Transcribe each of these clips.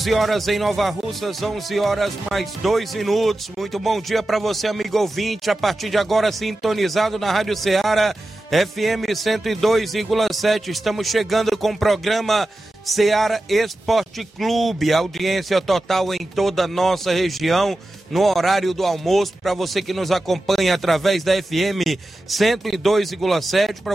11 horas em Nova Russas, 11 horas mais 2 minutos. Muito bom dia para você, amigo ouvinte. A partir de agora, sintonizado na Rádio Ceará, FM 102,7. Estamos chegando com o programa Ceará Esporte Clube. Audiência total em toda a nossa região, no horário do almoço. Para você que nos acompanha através da FM 102,7. Para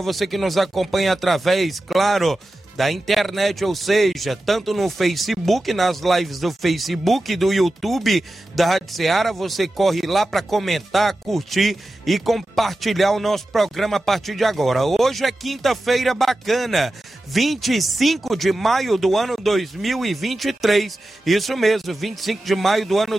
você que nos acompanha através, claro da internet, ou seja, tanto no Facebook, nas lives do Facebook, do YouTube da Rádio Ceará, você corre lá para comentar, curtir e compartilhar o nosso programa a partir de agora. Hoje é quinta-feira bacana, 25 de maio do ano 2023. Isso mesmo, 25 de maio do ano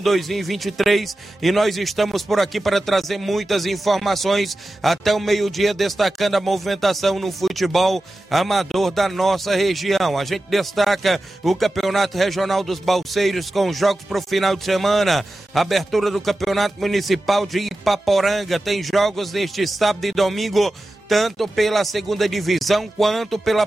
2023, e nós estamos por aqui para trazer muitas informações até o meio-dia destacando a movimentação no futebol amador da nossa nossa região. A gente destaca o Campeonato Regional dos Balseiros com jogos para o final de semana. Abertura do Campeonato Municipal de Ipaporanga. Tem jogos neste sábado e domingo tanto pela segunda divisão quanto pela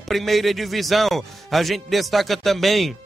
primeira divisão. A gente destaca também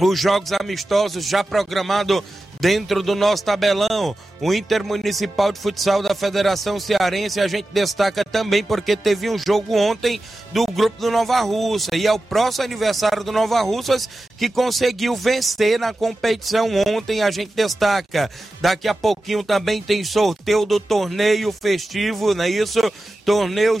os jogos amistosos já programados dentro do nosso tabelão. O Intermunicipal de Futsal da Federação Cearense a gente destaca também porque teve um jogo ontem do grupo do Nova Russa e é o próximo aniversário do Nova Russas que conseguiu vencer na competição ontem. A gente destaca. Daqui a pouquinho também tem sorteio do torneio festivo, não é isso? Torneio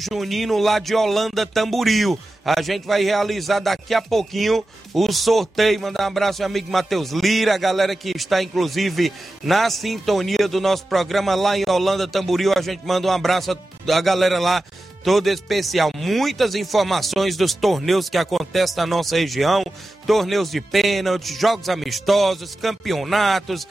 junino lá de Holanda Tamburil. A gente vai realizar daqui a pouquinho o sorteio. Mandar um abraço ao amigo Matheus Lira, a galera que está inclusive na sintonia do nosso programa lá em Holanda Tamburil. A gente manda um abraço a galera lá todo especial. Muitas informações dos torneios que acontecem na nossa região, torneios de pênalti, jogos amistosos, campeonatos.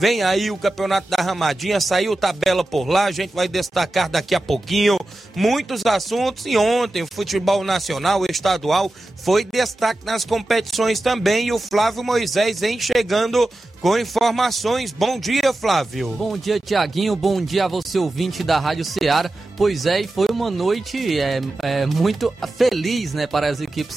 Vem aí o campeonato da Ramadinha, saiu tabela por lá, a gente vai destacar daqui a pouquinho muitos assuntos. E ontem o futebol nacional, estadual, foi destaque nas competições também. E o Flávio Moisés vem chegando com informações. Bom dia, Flávio. Bom dia, Tiaguinho. Bom dia a você, ouvinte da Rádio Ceará. Pois é, e foi uma noite é, é, muito feliz né, para as equipes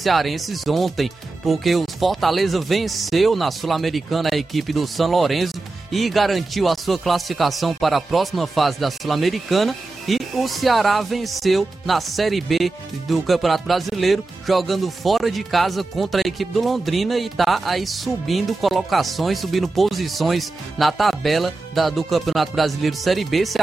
cearenses ontem, porque o Fortaleza venceu na Sul-Americana a equipe do São Lourenço e garantiu a sua classificação para a próxima fase da Sul-Americana. E o Ceará venceu na Série B do Campeonato Brasileiro, jogando fora de casa contra a equipe do Londrina e tá aí subindo colocações, subindo posições na tabela da, do Campeonato Brasileiro Série B, se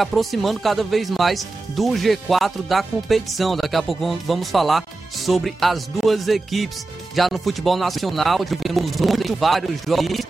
aproximando cada vez mais do G4 da competição. Daqui a pouco vamos falar sobre as duas equipes. Já no futebol nacional, tivemos muito vários jogos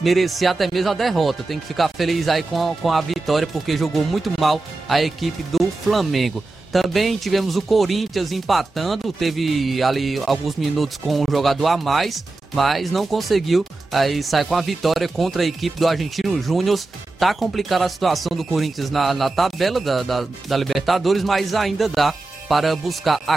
merecia até mesmo a derrota. Tem que ficar feliz aí com a, com a vitória, porque jogou muito mal a equipe do Flamengo. Também tivemos o Corinthians empatando, teve ali alguns minutos com um jogador a mais, mas não conseguiu aí sair com a vitória contra a equipe do Argentino Júnior. Tá complicada a situação do Corinthians na, na tabela da, da, da Libertadores, mas ainda dá para buscar a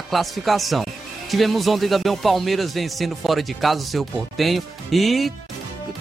classificação. Tivemos ontem também o Palmeiras vencendo fora de casa o seu Portenho e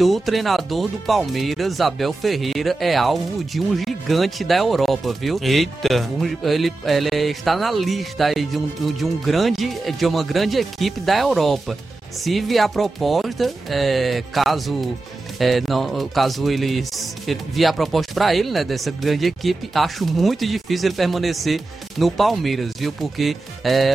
o treinador do Palmeiras, Abel Ferreira, é alvo de um gigante da Europa, viu? Eita! Um, ele, ele está na lista aí de, um, de um grande, de uma grande equipe da Europa. Se vier a proposta, é, caso é, não, caso eles ele, vier a proposta para ele, né, dessa grande equipe, acho muito difícil ele permanecer no Palmeiras, viu? Porque é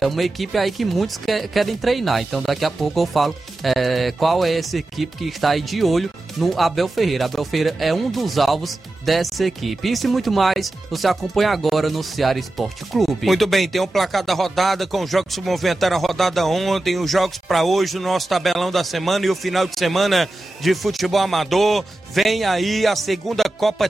uma equipe aí que muitos quer, querem treinar. Então daqui a pouco eu falo é, qual é essa equipe que está aí de olho no Abel Ferreira. Abel Ferreira é um dos alvos dessa equipe. Isso e muito mais você acompanha agora no Ceará Esporte Clube. Muito bem, tem o um placar da rodada com os jogos que se movimentaram a rodada ontem, os jogos para hoje, o nosso tabelão da semana e o final de semana de futebol amador. Vem aí a segunda Copa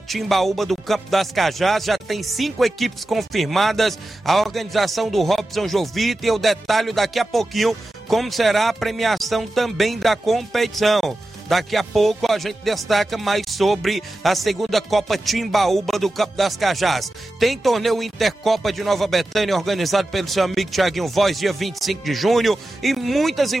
Timbaúba do Campo das Cajás. Já tem cinco equipes confirmadas. A organização do Robson Jovita e o detalhe daqui a pouquinho como será a premiação também da competição. Daqui a pouco a gente destaca mais sobre a segunda Copa Timbaúba do Campo das Cajás. Tem torneio Intercopa de Nova Betânia organizado pelo seu amigo Tiaguinho Voz, dia 25 de junho. E muitas e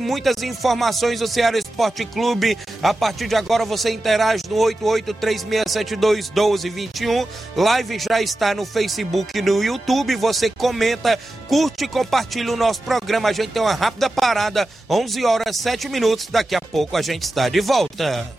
muitas informações do Ceará Esporte Clube. A partir de agora você interage no 8836721221. Live já está no Facebook e no YouTube. Você comenta, curte e compartilha o nosso programa. A gente tem uma rápida parada, 11 horas 7 minutos. Daqui a pouco a gente está de volta volta.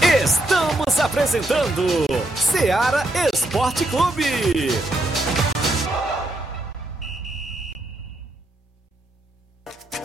Estamos apresentando Seara Esporte Clube.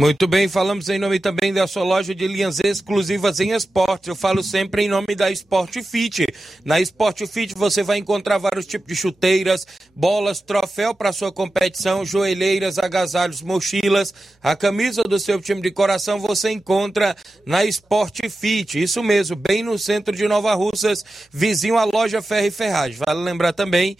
Muito bem, falamos em nome também da sua loja de linhas exclusivas em esportes. Eu falo sempre em nome da Sport Fit. Na Sport Fit você vai encontrar vários tipos de chuteiras, bolas, troféu para sua competição, joelheiras, agasalhos, mochilas. A camisa do seu time de coração você encontra na Sport Fit. Isso mesmo, bem no centro de Nova Russas, vizinho à loja Ferro e Ferragem. Vale lembrar também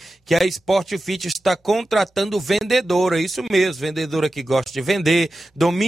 que a Sport Fit está contratando vendedora. Isso mesmo, vendedora que gosta de vender,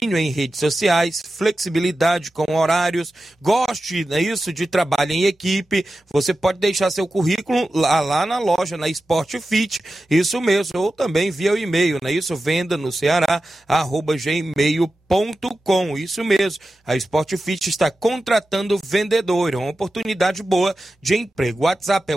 domínio em redes sociais, flexibilidade com horários, goste né, isso de trabalho em equipe, você pode deixar seu currículo lá, lá na loja, na Sport Fit, isso mesmo, ou também via o e-mail, né? Isso, venda no Ceará, arroba gmail.com, isso mesmo. A Sport Fit está contratando vendedor, é uma oportunidade boa de emprego. WhatsApp é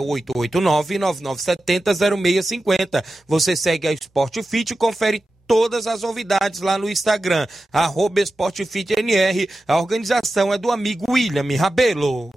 889-9970-0650. Você segue a Sport Fit e confere todas as novidades lá no Instagram, arroba EsporteFitNR. A organização é do amigo William Rabelo.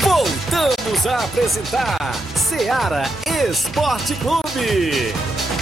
Voltamos a apresentar Seara Esporte Clube.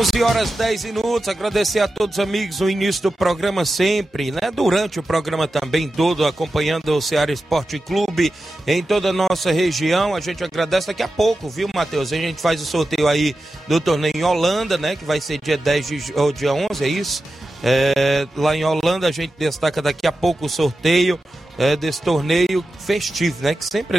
11 horas 10 minutos. Agradecer a todos os amigos no início do programa sempre, né? Durante o programa também todo, acompanhando o Ceará Esporte Clube em toda a nossa região. A gente agradece daqui a pouco, viu, Matheus? A gente faz o sorteio aí do torneio em Holanda, né? Que vai ser dia 10 de, ou dia 11, é isso? É, lá em Holanda a gente destaca daqui a pouco o sorteio é, desse torneio festivo, né? Que sempre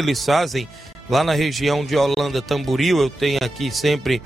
eles fazem lá na região de Holanda, Tamboril. Eu tenho aqui sempre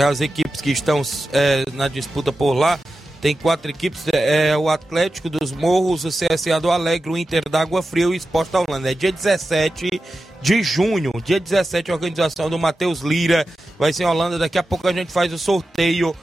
as equipes que estão é, na disputa por lá. Tem quatro equipes, é, é, o Atlético dos Morros, o CSA do Alegre, o Inter da Água Fria e o Esporte da Holanda. É dia 17 de junho, dia 17, a organização do Matheus Lira vai ser em Holanda. Daqui a pouco a gente faz o sorteio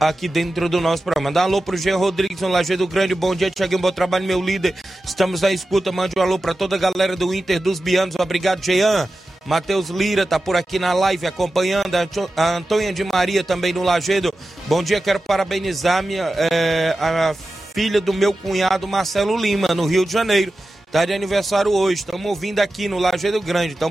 aqui dentro do nosso programa. Dá um alô pro Jean Rodrigues, no Lajeado Grande. Bom dia, Tiaguinho. Bom trabalho, meu líder. Estamos na escuta. Mande um alô para toda a galera do Inter dos Bianos. Obrigado, Jean. Matheus Lira tá por aqui na live acompanhando. A Antônia de Maria também no Lagedo. Bom dia, quero parabenizar minha, é, a filha do meu cunhado Marcelo Lima, no Rio de Janeiro. Tá de aniversário hoje, estamos ouvindo aqui no Lajeado Grande. Então,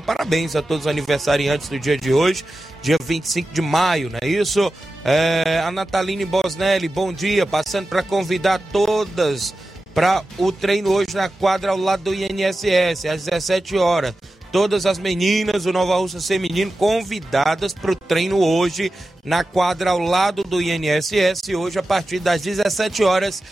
parabéns a todos os aniversariantes do dia de hoje, dia 25 de maio, não é isso? É, a Nataline Bosnelli, bom dia, passando para convidar todas para o treino hoje na quadra ao lado do INSS, às 17 horas todas as meninas do Nova Russa Feminino convidadas para o treino hoje na quadra ao lado do INSS, hoje a partir das 17 horas,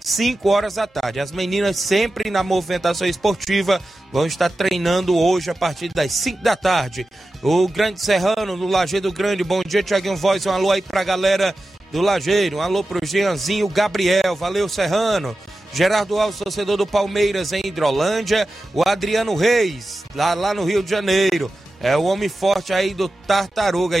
5 horas da tarde. As meninas sempre na movimentação esportiva vão estar treinando hoje a partir das 5 da tarde. O Grande Serrano, no Lajeiro Grande, bom dia, Tiaguinho Voz, um alô aí para a galera do Lajeiro, um alô pro Jeanzinho Gabriel, valeu Serrano. Gerardo Alves, torcedor do Palmeiras em Hidrolândia. O Adriano Reis, lá, lá no Rio de Janeiro. É o homem forte aí do Tartaruga, a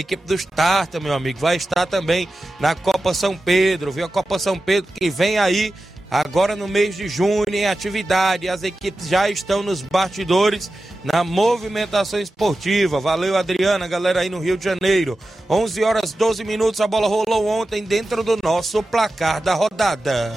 equipe dos Tarta, meu amigo. Vai estar também na Copa São Pedro, viu? A Copa São Pedro que vem aí agora no mês de junho em atividade. As equipes já estão nos bastidores na movimentação esportiva. Valeu, Adriana, galera aí no Rio de Janeiro. 11 horas 12 minutos. A bola rolou ontem dentro do nosso placar da rodada.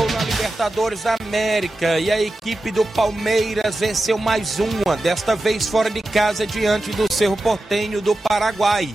Libertadores da América e a equipe do Palmeiras venceu mais uma, desta vez fora de casa diante do Cerro Portenho do Paraguai.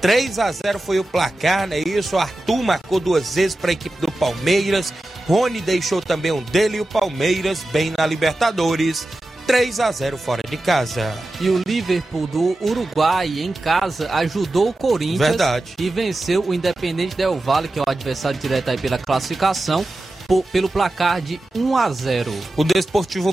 3 a 0 foi o placar, não é isso? Arthur marcou duas vezes para a equipe do Palmeiras. Rony deixou também um dele e o Palmeiras bem na Libertadores. 3 a 0 fora de casa. E o Liverpool do Uruguai em casa ajudou o Corinthians Verdade. e venceu o Independente Del Valle, que é o adversário direto aí pela classificação, por- pelo placar de 1 a 0. O Desportivo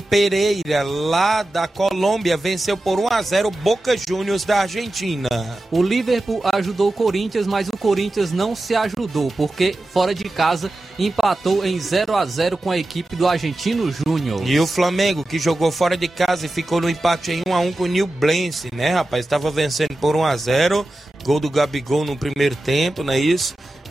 Pereira, lá da Colômbia, venceu por 1 a 0 o Boca Juniors da Argentina. O Liverpool ajudou o Corinthians, mas o Corinthians não se ajudou, porque fora de casa empatou em 0 a 0 com a equipe do Argentino Júnior. E o Flamengo, que jogou fora de casa e ficou no empate em 1 a 1 com o New Blense, né, rapaz? Estava vencendo por 1 a 0 Gol do Gabigol no primeiro tempo, não é isso?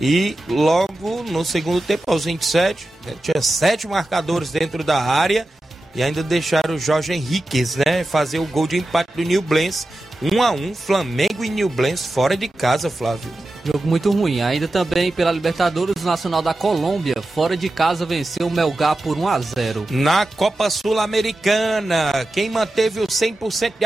E logo no segundo tempo, aos 27, né, tinha sete marcadores dentro da área e ainda deixaram o Jorge Henriquez, né, fazer o gol de empate do New Blense. 1 a 1 Flamengo e New Blense fora de casa, Flávio. Jogo muito ruim. Ainda também pela Libertadores, o Nacional da Colômbia, fora de casa, venceu o Melgar por 1 a 0. Na Copa Sul-Americana, quem manteve o 100% de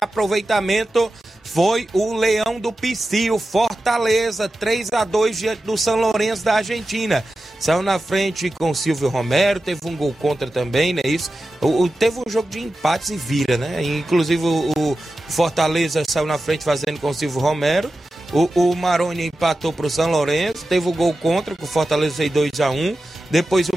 aproveitamento foi o Leão do Pici, Fortaleza, 3 a 2 diante do São Lourenço da Argentina. Saiu na frente com o Silvio Romero, teve um gol contra também, né? Isso. O, o- teve um jogo de empates e vira, né? Inclusive o, o Fortaleza saiu na frente fazendo com o Silvio Romero. O, o Maroni empatou para o São Lourenço, teve o gol contra, com o Fortaleza fez 2 a 1 Depois o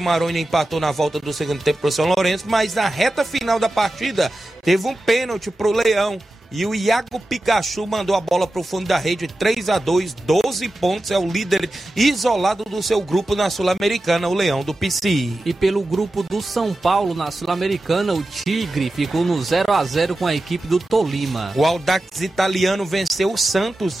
Maroni empatou na volta do segundo tempo para o São Lourenço, mas na reta final da partida teve um pênalti para o Leão. E o Iago Pikachu mandou a bola para o fundo da rede, 3 a 2 12 pontos. É o líder isolado do seu grupo na Sul-Americana, o Leão do PC. E pelo grupo do São Paulo na Sul-Americana, o Tigre ficou no 0 a 0 com a equipe do Tolima. O Audax italiano venceu o Santos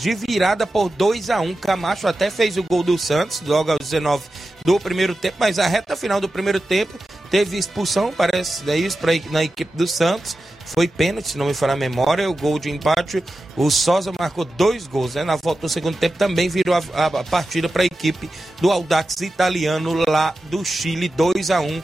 de virada por 2 a 1 Camacho até fez o gol do Santos, logo aos 19 do primeiro tempo, mas a reta final do primeiro tempo teve expulsão, parece, é isso, pra, na equipe do Santos. Foi pênalti, se não me falha a memória, o gol de empate. O Sosa marcou dois gols, né? Na volta do segundo tempo também virou a, a- a partida para a equipe do Audax italiano lá do Chile, 2 a 1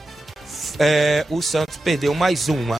É, o Santos perdeu mais uma.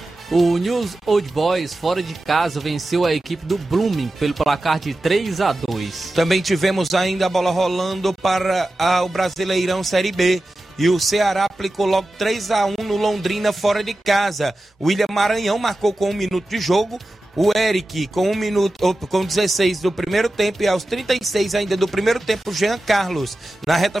O News Old Boys, fora de casa, venceu a equipe do Blooming pelo placar de 3 a 2. Também tivemos ainda a bola rolando para a- o Brasileirão Série B. E o Ceará aplicou logo 3 a 1 no Londrina fora de casa. William Maranhão marcou com um minuto de jogo. O Eric com um minuto, com 16 do primeiro tempo e aos 36 ainda do primeiro tempo, Jean Carlos. Na reta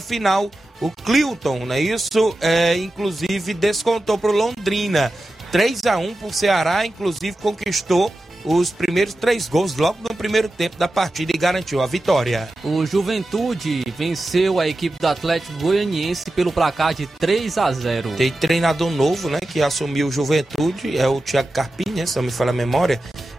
final, o Clilton, não é isso? É, inclusive descontou para o Londrina. 3 a 1 para o Ceará, inclusive conquistou os primeiros três gols logo no primeiro tempo da partida e garantiu a vitória. O Juventude venceu a equipe do Atlético Goianiense pelo placar de 3 a 0. Tem treinador novo, né, que assumiu o Juventude, é o Thiago Carpim, né, se não me falha a memória.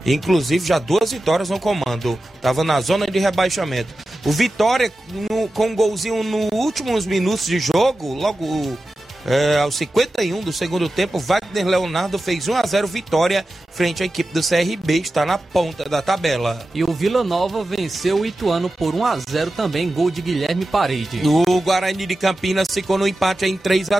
Inclusive já duas vitórias no comando. Tava na zona de rebaixamento. O Vitória no, com um golzinho nos últimos minutos de jogo, logo é, aos 51 do segundo tempo, Wagner Leonardo fez 1 a 0 vitória frente à equipe do CRB, está na ponta da tabela. E o Vila Nova venceu o Ituano por 1 a 0 também, gol de Guilherme Parede. O Guarani de Campinas ficou no empate em 3 a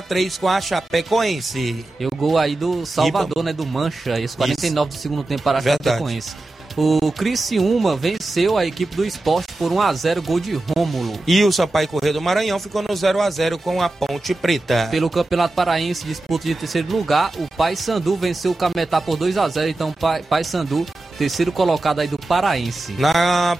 3 com a Chapecoense. E o gol aí do Salvador, né, do Mancha, esse 49 Isso. do segundo tempo para a Chapecoense. O Criciúma venceu a equipe do esporte por 1 a 0 gol de Rômulo. E o Sampaio Correio do Maranhão ficou no 0 a 0 com a Ponte Preta. Pelo Campeonato Paraense, disputa de terceiro lugar, o Paysandu venceu o Cametá por 2 a 0 então Paysandu terceiro colocado aí do Paraense. Na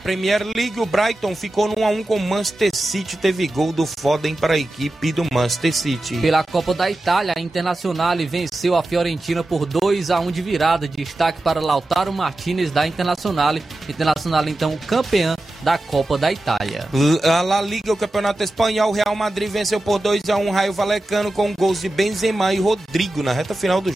Premier League, o Brighton ficou no 1x1 com o Manchester City, teve gol do Foden para a equipe do Manchester City. Pela Copa da Itália, a Internacional venceu a Fiorentina por 2x1 de virada, destaque para Lautaro Martinez da Internacional. Internacional então campeã da Copa da Itália. A La Liga, o Campeonato Espanhol, o Real Madrid venceu por 2 a 1 Raio Valecano com gols de Benzema e Rodrigo na reta final do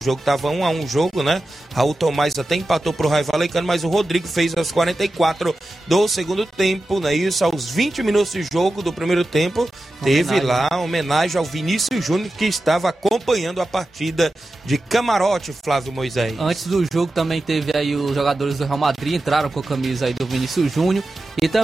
jogo. Tava 1 a 1 o jogo, né? Raul Tomás até empatou pro Raio Valecano, mas o Rodrigo fez aos 44 do segundo tempo, né? Isso aos 20 minutos de jogo do primeiro tempo. Teve homenagem. lá homenagem ao Vinícius Júnior que estava acompanhando a partida de camarote, Flávio Moisés. Antes do jogo também teve aí os jogadores do Real Madrid entraram com a camisa aí do Vinícius Júnior e também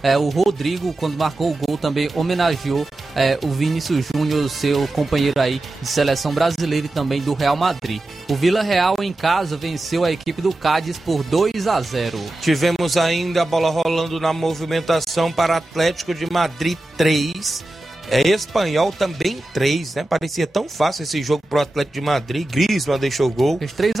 é, o Rodrigo, quando marcou o gol, também homenageou é, o Vinícius Júnior, seu companheiro aí de seleção brasileira e também do Real Madrid. O Vila Real em casa venceu a equipe do Cádiz por 2 a 0. Tivemos ainda a bola rolando na movimentação para Atlético de Madrid 3, é espanhol também 3, né? Parecia tão fácil esse jogo pro Atlético de Madrid. Griezmann deixou o gol. Fez 3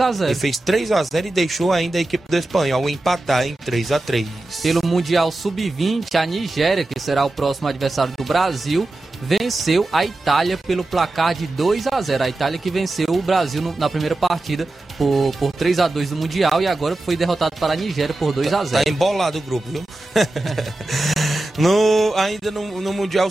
a 0. E fez 3 a 0 e deixou ainda a equipe do espanhol empatar em 3 a 3. Pelo Mundial Sub-20, a Nigéria, que será o próximo adversário do Brasil, venceu a Itália pelo placar de 2 a 0. A Itália que venceu o Brasil no, na primeira partida por, por 3 a 2 no Mundial e agora foi derrotado para a Nigéria por 2 a 0. Tá embolado o grupo, viu? no, ainda no, no Mundial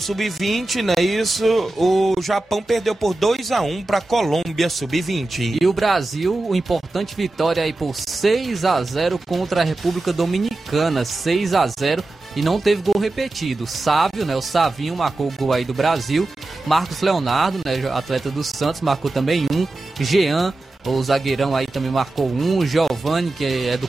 Sub-20, né? Isso, o Japão perdeu por 2 a 1 para a Colômbia Sub-20. E o Brasil, uma importante vitória aí por 6 a 0 contra a República Dominicana, 6 a 0 e não teve gol repetido. Sávio, né, o Savinho marcou o gol aí do Brasil. Marcos Leonardo, né, atleta do Santos, marcou também um. Jean, o zagueirão aí também marcou um. Giovanni, que é do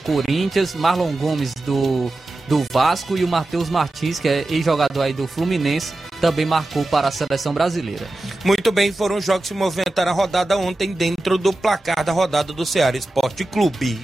Corinthians. Marlon Gomes do, do Vasco e o Matheus Martins, que é ex-jogador aí do Fluminense, também marcou para a seleção brasileira. Muito bem, foram os jogos que se movimentaram a rodada ontem dentro do placar da rodada do Ceará Esporte Clube.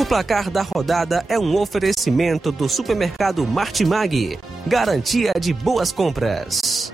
O placar da rodada é um oferecimento do supermercado Martimag. Garantia de boas compras.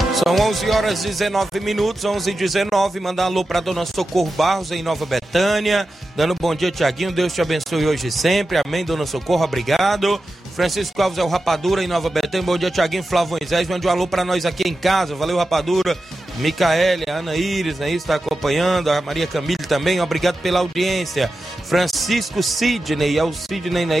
São 11 horas e 19 minutos, 11 e 19. Mandar alô para dona Socorro Barros em Nova Betânia. Dando bom dia, Tiaguinho. Deus te abençoe hoje e sempre. Amém, dona Socorro. Obrigado. Francisco Alves é o Rapadura em Nova Betânia. Bom dia, Tiaguinho Flávio Moisés. Mande um alô para nós aqui em casa. Valeu, Rapadura. Micaele, Ana Iris, né? Está acompanhando. A Maria Camille também. Obrigado pela audiência. Francisco Sidney. É o Sidney, né?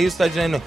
Está dizendo.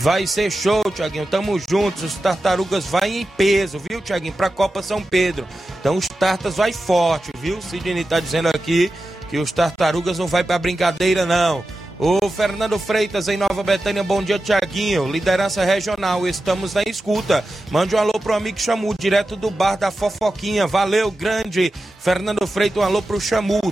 Vai ser show, Tiaguinho. Tamo juntos. Os tartarugas vai em peso, viu, Tiaguinho? Pra Copa São Pedro. Então os tartas vai forte, viu? Sidney tá dizendo aqui que os tartarugas não vai pra brincadeira, não. O Fernando Freitas em Nova Betânia, bom dia, Tiaguinho. Liderança regional, estamos na escuta. Mande um alô pro amigo Chamu, direto do bar da Fofoquinha. Valeu, grande. Fernando Freitas, um alô pro Chamu,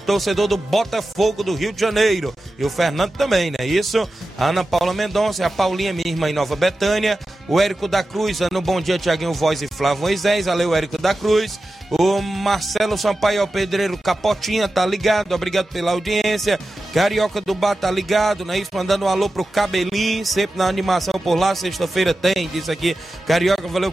torcedor do Botafogo do Rio de Janeiro. E o Fernando também, né? Isso. A Ana Paula Mendonça, a Paulinha, minha irmã em Nova Betânia. O Érico da Cruz, no Bom Dia, Tiaguinho Voz e Flávio Moisés. Valeu, Érico da Cruz. O Marcelo Sampaio Pedreiro Capotinha, tá ligado? Obrigado pela audiência. Carioca do Bar tá ligado, né? Isso, mandando um alô pro Cabelinho, sempre na animação por lá, sexta-feira tem, diz aqui. Carioca, valeu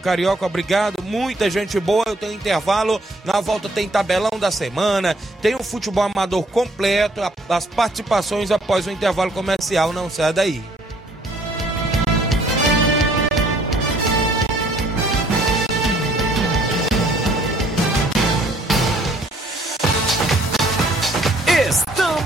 Carioca, obrigado. Muita gente boa, eu tenho intervalo, na volta tem tabelão da semana, tem o futebol amador completo, as participações após o intervalo comercial, não sai daí.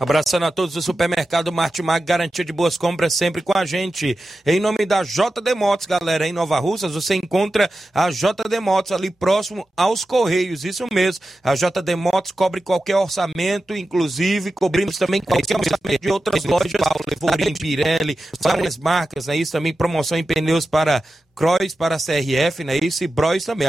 Abraçando a todos do supermercado Martimag, garantia de boas compras sempre com a gente. Em nome da JD Motos, galera, em Nova Russas, você encontra a JD Motos ali próximo aos Correios. Isso mesmo, a JD Motos cobre qualquer orçamento, inclusive cobrimos também qualquer orçamento de outras lojas, Paulo, Levorim, Pirelli, várias marcas, é isso também, promoção em pneus para Cross para CRF, né? Isso, e Bros também,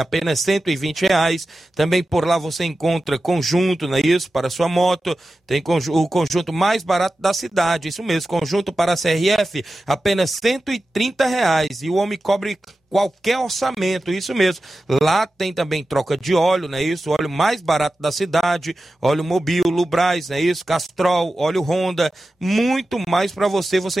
apenas 120 reais. Também por lá você encontra conjunto, né? Isso, para sua moto. Tem o conjunto mais barato da cidade, isso mesmo, conjunto para CRF, apenas 130 reais. E o homem cobre qualquer orçamento, isso mesmo. Lá tem também troca de óleo, não é isso? Óleo mais barato da cidade, óleo Mobil, Lubrais, não é isso? Castrol, óleo Honda, muito mais para você você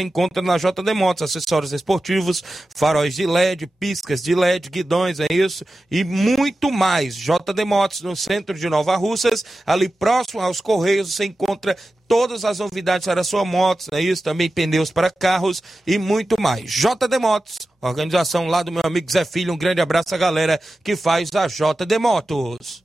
encontra na JD Motos, acessórios esportivos, faróis de LED, piscas de LED, guidões, é isso? E muito mais. JD Motos no centro de Nova Russas, ali próximo aos Correios, você encontra todas as novidades para sua moto, é isso? Também pneus para carros e muito mais. JD Motos, organização lá do meu amigo Zé Filho. Um grande abraço à galera que faz a JD Motos.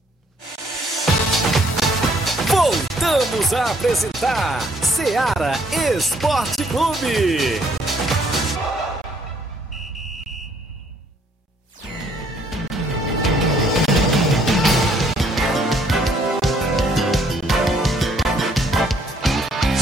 Voltamos a apresentar Seara Esporte Clube.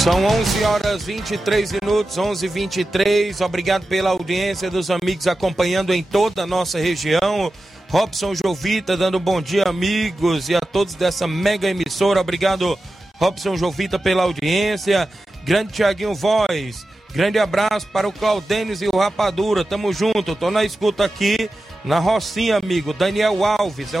São 11 horas 23 minutos, 11 23 Obrigado pela audiência dos amigos acompanhando em toda a nossa região. Robson Jovita dando bom dia, amigos, e a todos dessa mega emissora. Obrigado, Robson Jovita, pela audiência. Grande Tiaguinho Voz. Grande abraço para o Claudênis e o Rapadura. Tamo junto. Tô na escuta aqui na Rocinha, amigo. Daniel Alves. É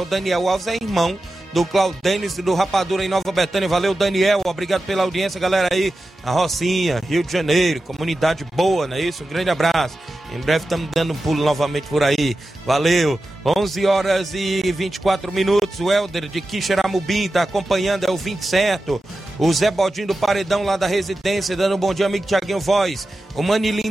o Daniel Alves, é irmão do Claudênis do Rapadura em Nova Betânia. Valeu, Daniel. Obrigado pela audiência, galera aí. Na Rocinha, Rio de Janeiro, comunidade boa, não é isso? Um grande abraço. Em breve estamos dando um pulo novamente por aí. Valeu. 11 horas e 24 minutos. O Helder de Quixeramobim tá acompanhando, é o 20 certo. O Zé Bodinho do Paredão lá da residência, dando um bom dia, amigo Tiaguinho Voz. O Manilim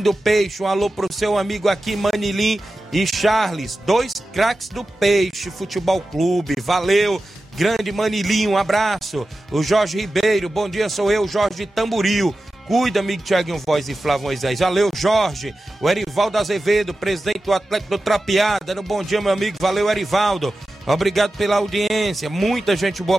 do Peixe, um alô pro seu amigo aqui, Manilim e Charles, dois craques do Peixe Futebol Clube. Valeu. Grande Manilinho, um abraço. O Jorge Ribeiro, bom dia, sou eu, Jorge Tamburil. Cuida, amigo Tiaguinho Voz e Flávio Moisés. Valeu, Jorge. O Erivaldo Azevedo, presidente do Atlético do Trapeada. Dando bom dia, meu amigo. Valeu, Erivaldo. Obrigado pela audiência. Muita gente boa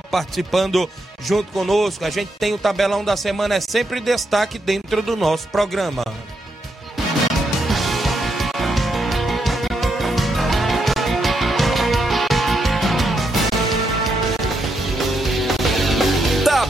participando junto conosco. A gente tem o tabelão da semana, é sempre destaque dentro do nosso programa.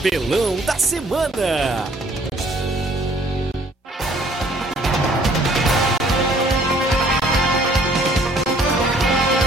Tabelão da semana.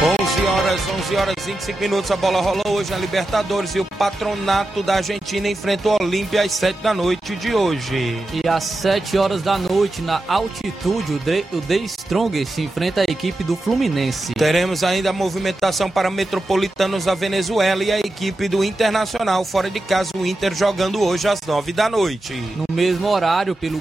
11 horas, 11 horas e 25 minutos. A bola rolou hoje na Libertadores e o patronato da Argentina enfrenta o Olímpia às 7 da noite de hoje. E às 7 horas da noite, na altitude, o The, o The Strongest se enfrenta a equipe do Fluminense. Teremos ainda a movimentação para Metropolitanos da Venezuela e a equipe do Internacional fora de casa, o Inter jogando hoje às 9 da noite. No mesmo horário, pelo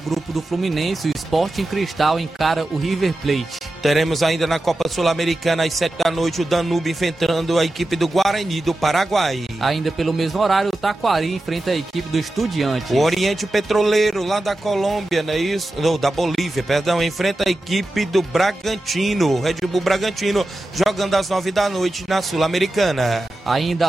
grupo do Fluminense, o Sporting Cristal encara o River Plate. Teremos ainda na Copa Sul-Americana às 7 da noite o Danúbio enfrentando a equipe do Guarani do Paraguai. Ainda pelo mesmo horário, o Taquari enfrenta a equipe do Estudiantes. O Oriente Petroleiro, lá da Colômbia, não é isso? Não, da Bolívia, perdão, enfrenta a equipe do Bragantino, Red Bull Bragantino, jogando às 9 da noite na Sul-Americana. Ainda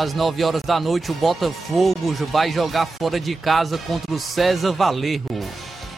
às 9 horas da noite, o Botafogo vai jogar fora de casa contra o César Valerro.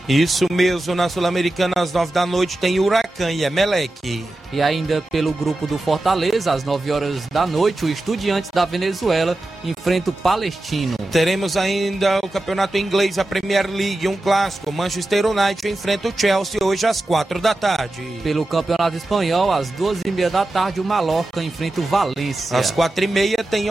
Isso mesmo, na Sul-Americana, às 9 da noite, tem Huracan e Emelec. E ainda pelo grupo do Fortaleza, às 9 horas da noite, o Estudiantes da Venezuela enfrenta o Palestino. Teremos ainda o campeonato inglês, a Premier League, um clássico. Manchester United enfrenta o Chelsea hoje às 4 da tarde. Pelo campeonato espanhol, às 2h30 da tarde, o Mallorca enfrenta o Valência. Às 4h30 tem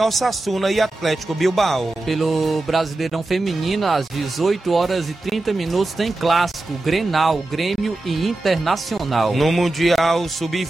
Osasuna e Atlético Bilbao. Pelo Brasileirão Feminino, às 18 horas e 30 minutos, tem clássico, Grenal, Grêmio e Internacional. No Mundial Sub-20,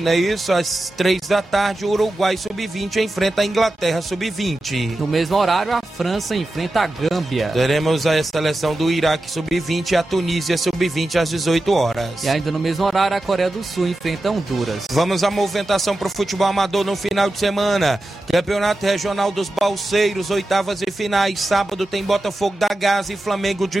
não é isso? Às 3 da tarde, o Uruguai Sub-20 enfrenta a Inglaterra Sub-20. No mesmo horário, a França enfrenta a Gâmbia. Teremos a seleção do Iraque Sub-20 e a Tunísia Sub-20 às 18 horas. E ainda no mesmo horário, a Coreia do Sul enfrenta Honduras. Vamos à movimentação para o futebol amador no final de semana. Campeonato Regional dos Balseiros, oitavas e finais. Sábado tem Botafogo da Gás e Flamengo de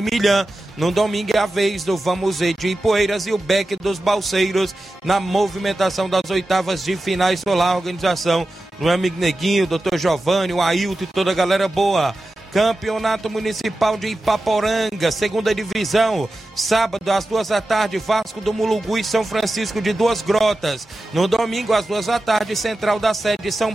Milhã. No domingo é a vez do Vamos Ver de Ipueiras e o Beck dos Balseiros na movimentação das oitavas de finais. Olá, organização do meu amigo Neguinho, doutor Giovanni, o Ailton e toda a galera boa. Campeonato Municipal de Ipaporanga, segunda divisão. Sábado, às duas da tarde, Vasco do Mulugu e São Francisco de Duas Grotas. No domingo, às duas da tarde, Central da Sede São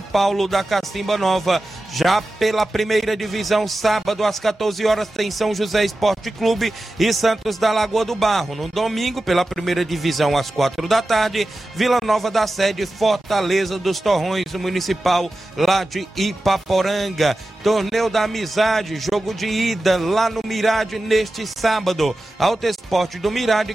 Paulo da Cacimba Nova. Já pela primeira divisão, sábado, às 14 horas, tem São José Esporte Clube e Santos da Lagoa do Barro. No domingo, pela primeira divisão, às quatro da tarde, Vila Nova da Sede, Fortaleza dos Torrões, o Municipal lá de Ipaporanga. Torneio da Amizade, jogo de ida lá no Mirade neste sábado. Alto Esporte do Mirade,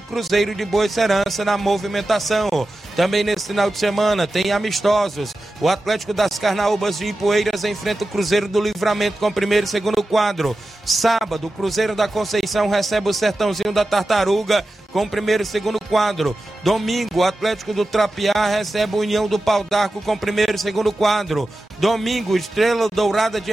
Cruzeiro de Boa Serança na movimentação. Também nesse final de semana tem amistosos. O Atlético das Carnaúbas de Ipueiras enfrenta o Cruzeiro do Livramento com primeiro e segundo quadro. Sábado, o Cruzeiro da Conceição recebe o Sertãozinho da Tartaruga com primeiro e segundo quadro. Domingo, o Atlético do Trapiá recebe a União do Pau d'Arco com primeiro e segundo quadro. Domingo, Estrela Dourada de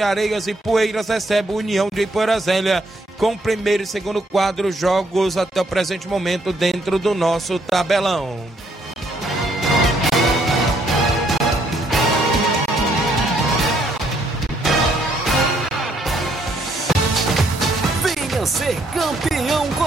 Areias e Poeiras recebe a União de Ipoeirazélia com primeiro e segundo quadro. Jogos até o presente momento dentro do nosso tabelão.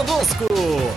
Conosco.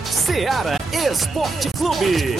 Seara Esporte Clube.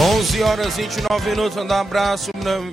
11 horas e 29 minutos. Mandar um abraço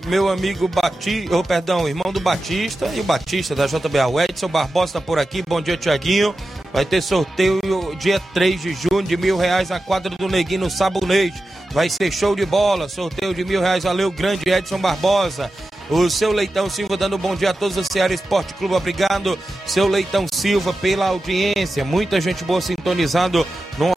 meu amigo Batista, oh, perdão, irmão do Batista e o Batista da JBA. Edson Barbosa tá por aqui. Bom dia, Tiaguinho. Vai ter sorteio dia 3 de junho de mil reais na quadra do Neguinho no Sabonete. Vai ser show de bola. Sorteio de mil reais. Valeu, grande Edson Barbosa. O seu Leitão Silva dando um bom dia a todos do Ceará Esporte Clube. Obrigado, seu Leitão Silva, pela audiência. Muita gente boa sintonizando no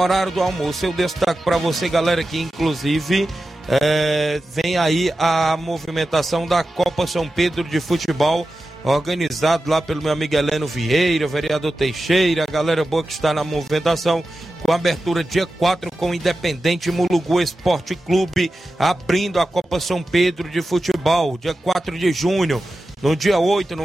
horário do almoço. Eu destaco para você, galera, que inclusive é, vem aí a movimentação da Copa São Pedro de Futebol organizado lá pelo meu amigo Heleno Vieira, vereador Teixeira, a galera boa que está na movimentação, com abertura dia 4 com o Independente Mulugu Esporte Clube, abrindo a Copa São Pedro de Futebol, dia 4 de junho. No dia 8, no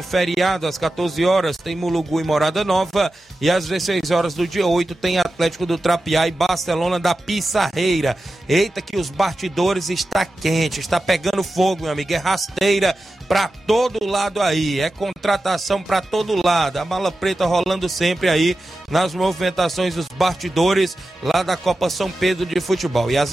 feriado, às 14 horas, tem Mulugu e Morada Nova. E às 16 horas do dia 8 tem Atlético do Trapiá e Barcelona da Pissarreira. Eita, que os bastidores está quente, está pegando fogo, meu amigo. É rasteira pra todo lado aí. É contratação pra todo lado. A mala preta rolando sempre aí nas movimentações dos bastidores lá da Copa São Pedro de Futebol. E as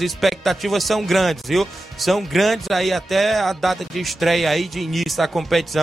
expectativas são grandes, viu? São grandes aí até a data de estreia aí, de início da competição.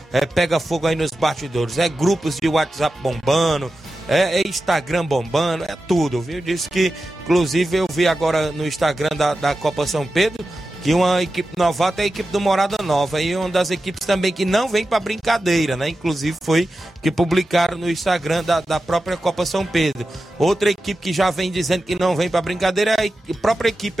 É, pega fogo aí nos bastidores. É grupos de WhatsApp bombando. É, é, Instagram bombando, é tudo, viu? Disse que, inclusive, eu vi agora no Instagram da, da Copa São Pedro que uma equipe novata é a equipe do Morada Nova e uma das equipes também que não vem para brincadeira, né? Inclusive foi que publicaram no Instagram da, da própria Copa São Pedro. Outra equipe que já vem dizendo que não vem para brincadeira é a própria equipe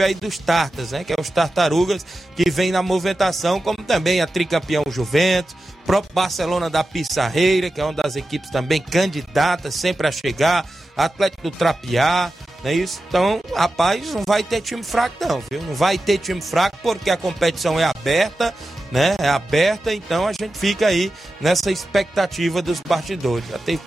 aí dos Tartas, né? Que é os Tartarugas, que vem na movimentação, como também a tricampeão Juventus, próprio Barcelona da Pissarreira, que é uma das equipes também candidatas sempre a chegar, Atlético do Trapiá, não é isso? Então, rapaz, não vai ter time fraco não, viu? Não vai ter time fraco porque a competição é aberta, né? É aberta, então a gente fica aí nessa expectativa dos bastidores. Já teve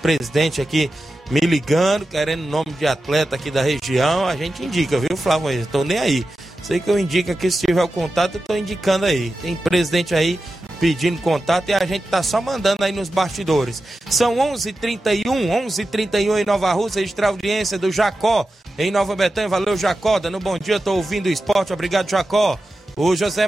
presidente aqui me ligando, querendo nome de atleta aqui da região, a gente indica, viu, Flávio? Estou nem aí. Sei que eu indico aqui, se tiver o contato, eu tô indicando aí. Tem presidente aí pedindo contato e a gente tá só mandando aí nos bastidores. São 11:31, 11:31 em Nova Rússia, extra audiência do Jacó em Nova Betânia. Valeu, Jacó, dando bom dia, tô ouvindo o esporte. Obrigado, Jacó. O José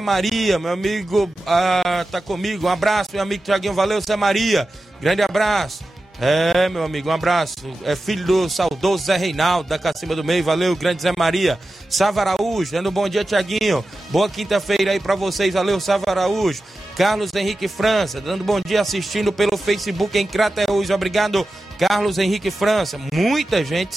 Maria, meu amigo, ah, tá comigo. Um abraço, meu amigo Tiaguinho. Valeu, José Maria. Grande abraço. É, meu amigo, um abraço. É filho do saudoso Zé Reinaldo, da Cacima do Meio. Valeu, grande Zé Maria. Sava Araújo, dando bom dia, Tiaguinho. Boa quinta-feira aí pra vocês. Valeu, Sava Araújo. Carlos Henrique França, dando bom dia assistindo pelo Facebook em Crateús. Obrigado, Carlos Henrique França. Muita gente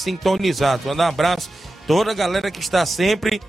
sintonizada. Manda um abraço toda a galera que está sempre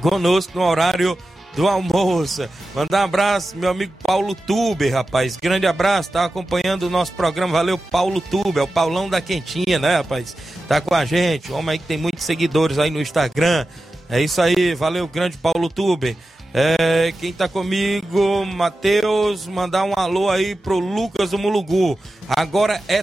conosco no horário do almoço. Mandar um abraço, meu amigo Paulo Tuber, rapaz. Grande abraço, tá acompanhando o nosso programa. Valeu, Paulo Tuber, é o Paulão da Quentinha, né, rapaz? Tá com a gente, homem aí que tem muitos seguidores aí no Instagram. É isso aí, valeu, grande Paulo Tuber. É, quem tá comigo, Matheus, mandar um alô aí pro Lucas do Mulugu. Agora é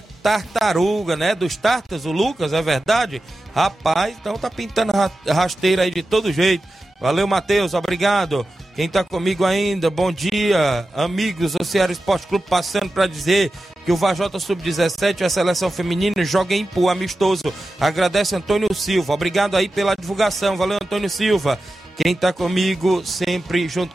tartaruga, né? Dos tartas, o Lucas, é verdade? Rapaz, então tá pintando rasteira aí de todo jeito. Valeu, Matheus, obrigado. Quem tá comigo ainda, bom dia, amigos do Ceará Esporte Clube, passando para dizer que o Vajota Sub-17 a seleção feminina joga em Pu, amistoso. Agradece Antônio Silva, obrigado aí pela divulgação, valeu Antônio Silva. Quem tá comigo sempre junto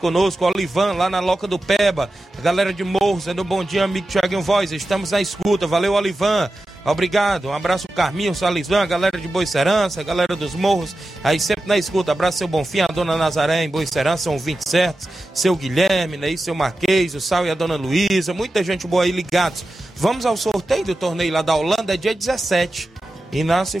conosco, Olivan, lá na Loca do Peba. A galera de Morros, dando bom dia, amigo Thiago Voz. Estamos na escuta. Valeu, Olivan. Obrigado. Um abraço, Carminho, a galera de Boicerança, galera dos Morros. Aí sempre na escuta. Abraço, seu Bonfim, a dona Nazaré em Boicerança, são 20 certos. Seu Guilherme, né? E seu Marquês, o Sal e a dona Luísa. Muita gente boa aí ligados. Vamos ao sorteio do torneio lá da Holanda, é dia 17. Inácio e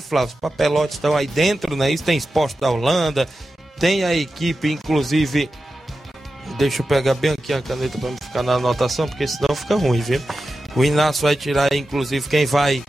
Flávio, os papelotes estão aí dentro, né? Isso tem esporte da Holanda, tem a equipe, inclusive. Deixa eu pegar bem aqui a caneta para ficar na anotação, porque senão fica ruim, viu? O Inácio vai tirar, inclusive, quem vai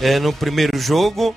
é, no primeiro jogo.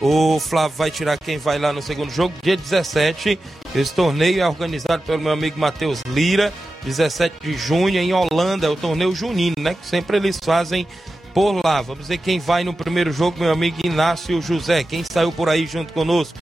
O Flávio vai tirar quem vai lá no segundo jogo, dia 17. Esse torneio é organizado pelo meu amigo Matheus Lira, 17 de junho em Holanda, é o torneio junino, né? Que sempre eles fazem por lá. Vamos ver quem vai no primeiro jogo, meu amigo Inácio José. Quem saiu por aí junto conosco?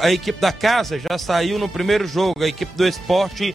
A equipe da casa já saiu no primeiro jogo, a equipe do esporte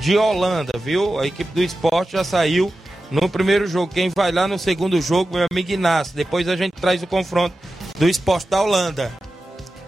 de Holanda, viu? A equipe do esporte já saiu no primeiro jogo. Quem vai lá no segundo jogo, meu amigo Inácio. Depois a gente traz o confronto do esporte da Holanda.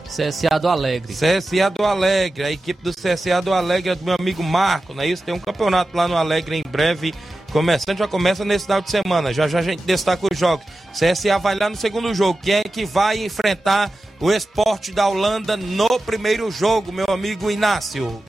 CSA do Alegre. CSA do Alegre, a equipe do CSA do Alegre é do meu amigo Marco, não é isso? Tem um campeonato lá no Alegre em breve. Começando, já começa nesse final de semana. Já já a gente destaca os jogos. CSA vai lá no segundo jogo. Quem é que vai enfrentar o esporte da Holanda no primeiro jogo, meu amigo Inácio?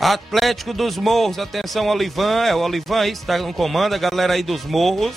Atlético dos Morros, atenção, Olivan, é o Olivan aí, está no comando, a galera aí dos Morros.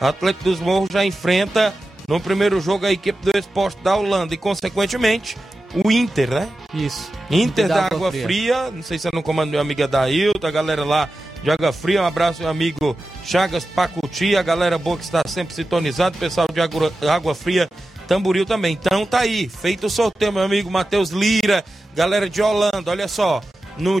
Atlético dos Morros já enfrenta no primeiro jogo a equipe do esporte da Holanda e, consequentemente, o Inter, né? Isso. Inter, da, Água, Água Fria. Fria. não sei se é no comando meu amigo Adailton, a galera lá de Água Fria, um abraço meu amigo Chagas Pacuti, a galera boa que está sempre sintonizado, pessoal de Água, Água Fria Tamboril também. Então tá aí, feito o sorteio, meu amigo Matheus Lira, galera de Holanda, olha só. No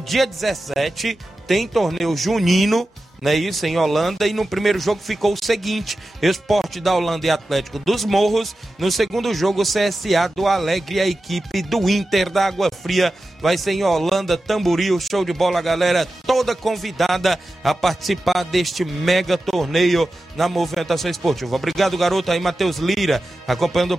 dia 17 tem torneio junino não é isso? Em Holanda. E no primeiro jogo ficou o seguinte: Esporte da Holanda e Atlético dos Morros. No segundo jogo, CSA do Alegre e a equipe do Inter da Água Fria. Vai ser em Holanda, Tamboril, show de bola, galera. Toda convidada a participar deste mega torneio na movimentação esportiva. Obrigado, garoto aí, Matheus Lira, acompanhando o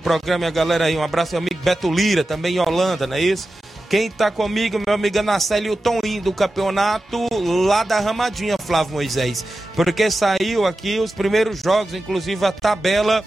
programa e a galera aí. Um abraço, meu amigo Beto Lira, também em Holanda, não é isso? Quem tá comigo, meu amigo Anaceli, o Toninho do campeonato lá da Ramadinha, Flávio Moisés. Porque saiu aqui os primeiros jogos, inclusive a tabela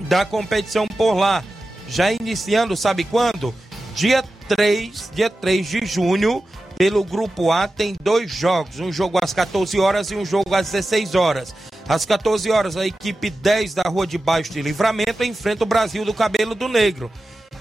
da competição por lá. Já iniciando, sabe quando? Dia 3, dia 3 de junho, pelo grupo A tem dois jogos, um jogo às 14 horas e um jogo às 16 horas. Às 14 horas, a equipe 10 da Rua de Baixo de Livramento enfrenta o Brasil do Cabelo do Negro.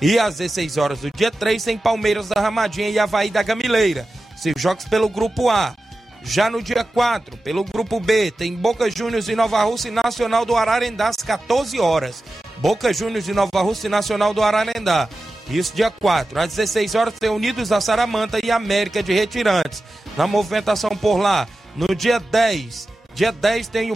E às 16 horas do dia 3 tem Palmeiras da Ramadinha e Havaí da Gamileira. Esses jogos pelo grupo A. Já no dia 4, pelo grupo B, tem Boca Juniors de Nova Rússia e Nacional do Ararendá às 14 horas. Boca Juniors de Nova Rússia e Nacional do Ararendá. Isso dia 4. Às 16 horas tem Unidos da Saramanta e América de Retirantes. Na movimentação por lá. No dia 10, Dia 10 tem o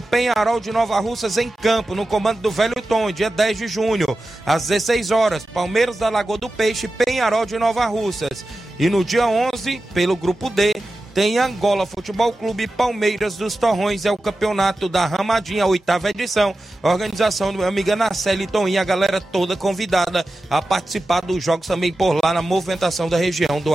Penharol de Nova Russas em campo, no comando do Velho Tom, dia 10 de junho, às 16 horas. Palmeiras da Lagoa do Peixe, Penharol de Nova Russas. E no dia 11, pelo grupo D, tem Angola Futebol Clube Palmeiras dos Torrões, é o campeonato da Ramadinha, a oitava edição. Organização do meu amigo Anaceli Toninho, a galera toda convidada a participar dos jogos também por lá na movimentação da região do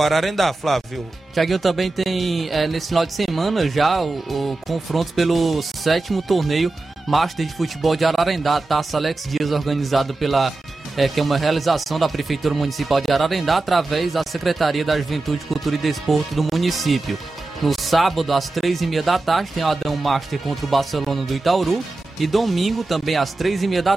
Ararendá, Flávio. Tiaguinho também tem é, nesse final de semana já o, o confronto pelo sétimo torneio Master de Futebol de Ararendá, Taça Alex Dias, organizado pela é, que é uma realização da Prefeitura Municipal de Ararendá através da Secretaria da Juventude, Cultura e Desporto do município. No sábado, às três e meia da tarde, tem o Adão Master contra o Barcelona do Itauru. E domingo, também às três e meia da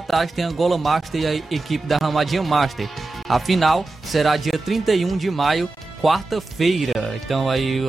tarde, tem Angola Master e a equipe da Ramadinha Master. A final será dia 31 de maio, quarta-feira. Então aí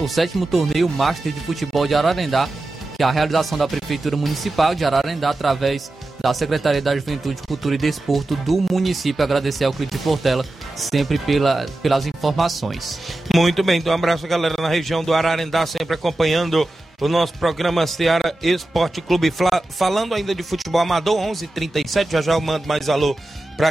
o sétimo torneio Master de Futebol de Ararendá, que é a realização da Prefeitura Municipal de Ararendá através da Secretaria da Juventude, Cultura e Desporto do município. Agradecer ao Clídio Portela sempre pela, pelas informações. Muito bem, então um abraço galera na região do Ararendá, sempre acompanhando o nosso programa Seara Esporte Clube. Falando ainda de futebol amador, 11:37 h 37 já já eu mando mais alô pra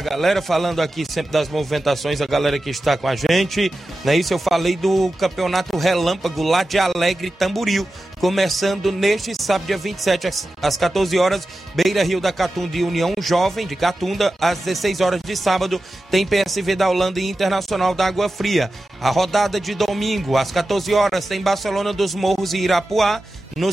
galera, falando aqui sempre das movimentações, a galera que está com a gente. Não é isso? Eu falei do campeonato Relâmpago lá de Alegre Tamboril, começando neste sábado, dia 27, às 14 horas, Beira Rio da Catunda e União Jovem de Catunda, às 16 horas de sábado, tem PSV da Holanda e Internacional da Água Fria. A rodada de domingo, às 14 horas, tem Barcelona dos Morros e Irapuá. No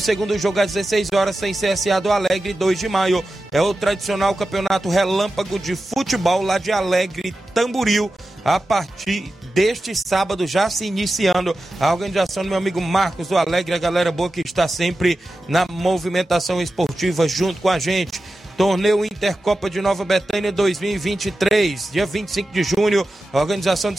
segundo jogo, às 16 horas, tem CSA do Alegre, 2 de maio. É o tradicional campeonato relâmpago de futebol lá de Alegre, Tamboril, a partir deste sábado, já se iniciando a organização do meu amigo Marcos do Alegre, a galera boa que está sempre na movimentação esportiva junto com a gente. Torneio Intercopa de Nova Betânia 2023, dia 25 de junho, organização do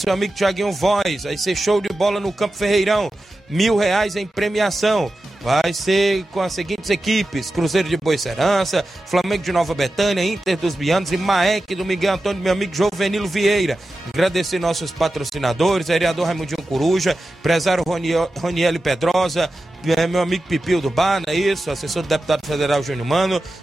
seu amigo Tiaguinho Voz. Vai ser show de bola no Campo Ferreirão, mil reais em premiação. Vai ser com as seguintes equipes: Cruzeiro de Boicerança, Flamengo de Nova Betânia, Inter dos Bianos e Maek do Miguel Antônio, meu amigo Jovenilo Vieira. Agradecer nossos patrocinadores, vereador Raimundinho Coruja, empresário Roniel Pedrosa, é, meu amigo Pipil do Bar, não é isso? Assessor do deputado federal Júnior Mano,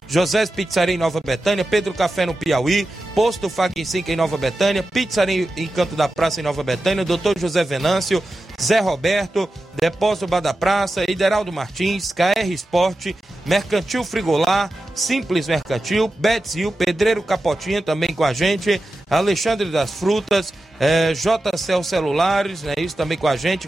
José Pizzaria em Nova Betânia, Pedro Café no Piauí, Posto Fag em 5 em Nova Betânia, Pizzaria em Canto da Praça em Nova Betânia, Doutor José Venâncio, Zé Roberto, Depósito Bar da Praça, Ideraldo Martins, KR Esporte, Mercantil Frigolar, Simples Mercantil, Betzil, Pedreiro Capotinha também com a gente, Alexandre das Frutas, é, JCL Celulares, né, isso também com a gente,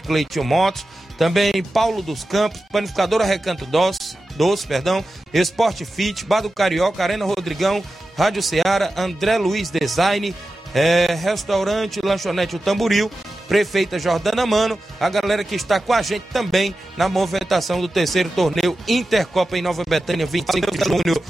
Cleitinho Motos, também Paulo dos Campos, Panificadora Recanto Doce, Doce, perdão, Esporte Fit, Bado Carioca, Arena Rodrigão, Rádio Ceará, André Luiz Design, é, Restaurante Lanchonete O Tamburil, Prefeita Jordana Mano, a galera que está com a gente também na movimentação do terceiro torneio Intercopa em Nova Betânia, 25 de junho.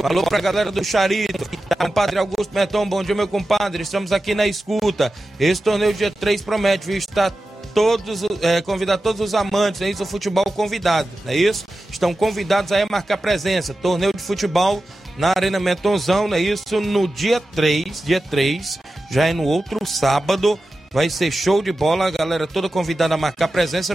Falou pra galera do Charito, compadre Augusto Meton, bom dia meu compadre, estamos aqui na escuta. Esse torneio dia 3 promete, viu, está todos, é, convidar todos os amantes, é isso, o futebol convidado, não é isso? Estão convidados a marcar presença. Torneio de futebol na Arena Metonzão, não é isso? No dia 3, dia 3, já é no outro sábado, Vai ser show de bola, a galera toda convidada a marcar presença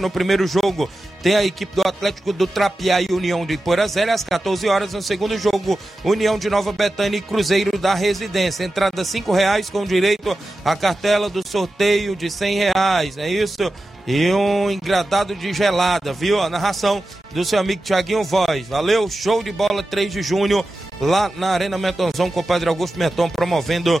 no primeiro jogo. Tem a equipe do Atlético do Trapiá e União de Porazélia às 14 horas. No segundo jogo, União de Nova Betânia e Cruzeiro da Residência. Entrada cinco reais com direito à cartela do sorteio de cem reais. É isso? E um engradado de gelada, viu? A narração do seu amigo Tiaguinho Voz. Valeu, show de bola 3 de junho, lá na Arena Metonzão, com o Padre Augusto Meton promovendo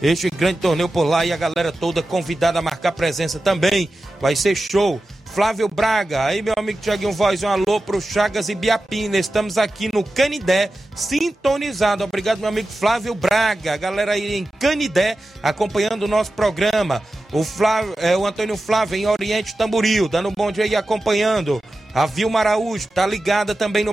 este grande torneio por lá e a galera toda convidada a marcar presença também. Vai ser show. Flávio Braga. Aí, meu amigo Tiaguinho Voz, um alô pro Chagas e Biapina. Estamos aqui no Canidé, sintonizado. Obrigado, meu amigo Flávio Braga. Galera aí em Canidé, acompanhando o nosso programa. O, Flávio, é, o Antônio Flávio em Oriente Tamboril, dando um bom dia e acompanhando. A Vilma Araújo tá ligada também no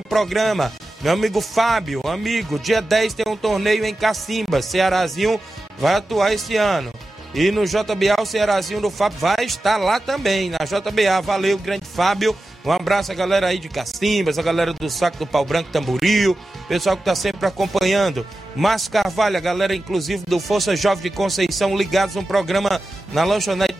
programa. Meu amigo Fábio, amigo, dia 10 tem um torneio em Cacimba. Cearazinho vai atuar esse ano. E no JBA, o Cearazinho do Fábio vai estar lá também, na JBA. Valeu, grande Fábio. Um abraço a galera aí de Cacimbas, a galera do Saco do Pau Branco Tamboril, pessoal que tá sempre acompanhando. Márcio Carvalho, a galera inclusive do Força Jovem de Conceição, ligados no programa na lanchonete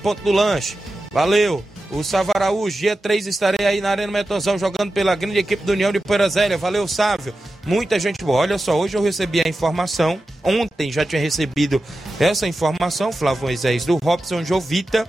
Ponto do Lanche. Valeu! O Savaraújo, dia 3 estarei aí na Arena Metozão jogando pela grande equipe do União de Poeirazélia. Valeu, Sávio. Muita gente boa. Olha só, hoje eu recebi a informação. Ontem já tinha recebido essa informação, Flávio Moisés, do Robson Jovita,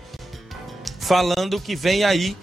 falando que vem aí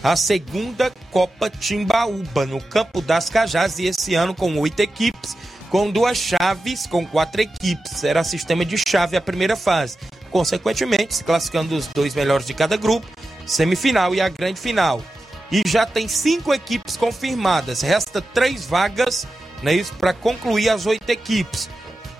a segunda Copa Timbaúba no Campo das Cajás e esse ano com oito equipes, com duas chaves, com quatro equipes. Era sistema de chave a primeira fase. Consequentemente, se classificando os dois melhores de cada grupo, semifinal e a grande final. E já tem cinco equipes confirmadas. Resta três vagas, né, isso para concluir as oito equipes.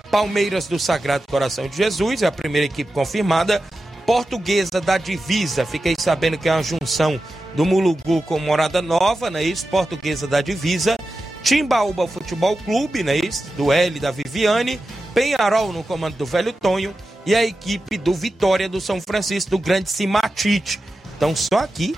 Palmeiras do Sagrado Coração de Jesus é a primeira equipe confirmada. Portuguesa da Divisa, fiquei sabendo que é uma junção do Mulugu com Morada Nova, né? Isso, Portuguesa da Divisa. Timbaúba Futebol Clube, né? Isso, do L da Viviane. Penharol no comando do Velho Tonho. E a equipe do Vitória do São Francisco, do Grande Simatite. Então, só aqui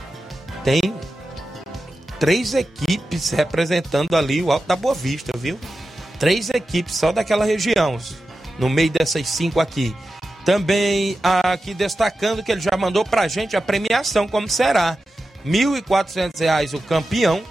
tem três equipes representando ali o Alto da Boa Vista, viu? Três equipes só daquela região, no meio dessas cinco aqui. Também aqui destacando que ele já mandou pra gente a premiação, como será. R$ 1.400 o campeão,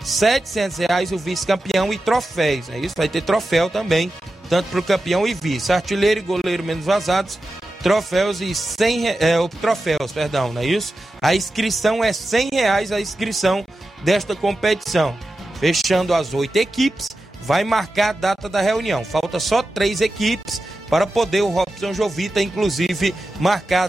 R$ 700 o vice-campeão e troféus. É isso, vai ter troféu também, tanto para o campeão e vice. Artilheiro e goleiro menos vazados, troféus e 100 é, troféus, perdão, não é isso? A inscrição é 100 reais a inscrição desta competição. Fechando as oito equipes, vai marcar a data da reunião. Falta só três equipes para poder o Robson Jovita, inclusive, marcar a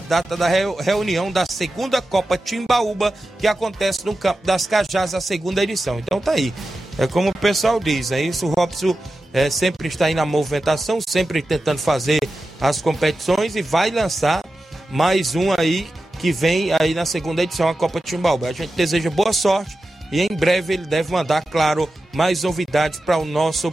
data da reunião da segunda Copa Timbaúba, que acontece no Campo das Cajás, a segunda edição. Então tá aí. É como o pessoal diz, é isso, o Robson é, sempre está aí na movimentação, sempre tentando fazer as competições e vai lançar mais um aí que vem aí na segunda edição, a Copa Timbaúba. A gente deseja boa sorte e em breve ele deve mandar, claro, mais novidades para o nosso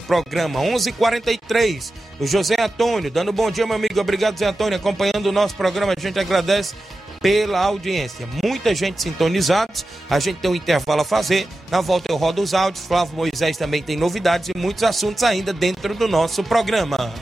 programa. 11:43 h 43 o José Antônio, dando bom dia, meu amigo. Obrigado, José Antônio, acompanhando o nosso programa. A gente agradece pela audiência. Muita gente sintonizados. A gente tem um intervalo a fazer. Na volta eu rodo os áudios. Flávio Moisés também tem novidades e muitos assuntos ainda dentro do nosso programa.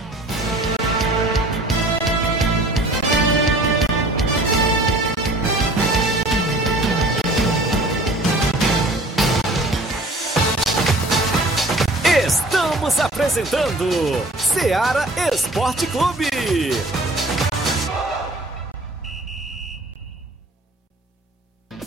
Estamos apresentando Seara Esporte Clube.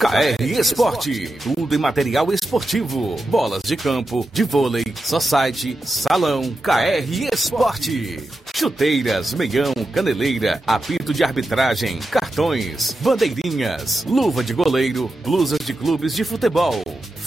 KR Esporte, tudo em material esportivo, bolas de campo, de vôlei, society, salão, KR Esporte. Chuteiras, meião, caneleira, apito de arbitragem, cartões, bandeirinhas, luva de goleiro, blusas de clubes de futebol,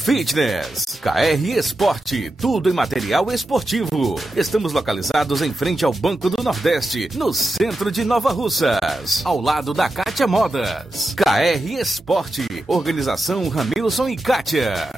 fitness, KR Esporte, tudo em material esportivo. Estamos localizados em frente ao Banco do Nordeste, no centro de Nova Russas, ao lado da Cátia Modas. KR Esporte, organização Ramilson e Kátia.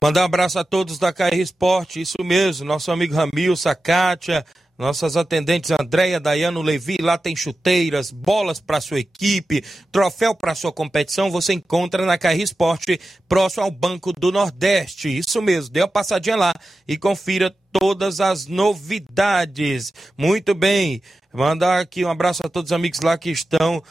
Mandar um abraço a todos da KR Esporte, isso mesmo, nosso amigo Ramilson, a Kátia, nossas atendentes Andréia, Dayano, Levi, lá tem chuteiras, bolas para sua equipe, troféu para sua competição, você encontra na KR Esporte, próximo ao Banco do Nordeste. Isso mesmo, dê uma passadinha lá e confira todas as novidades. Muito bem. Mandar aqui um abraço a todos os amigos lá que estão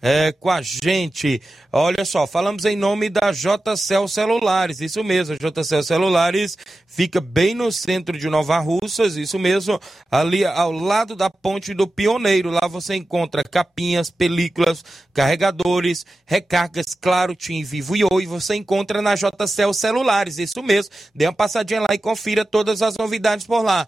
é, com a gente. Olha só, falamos em nome da JCL Celulares, isso mesmo, a JCL Celulares fica bem no centro de Nova Russas, isso mesmo, ali ao lado da Ponte do Pioneiro. Lá você encontra capinhas, películas, carregadores, recargas, claro, Tim Vivo e Oi, você encontra na JCL Celulares, isso mesmo. Dê uma passadinha lá e confira todas as novidades por lá.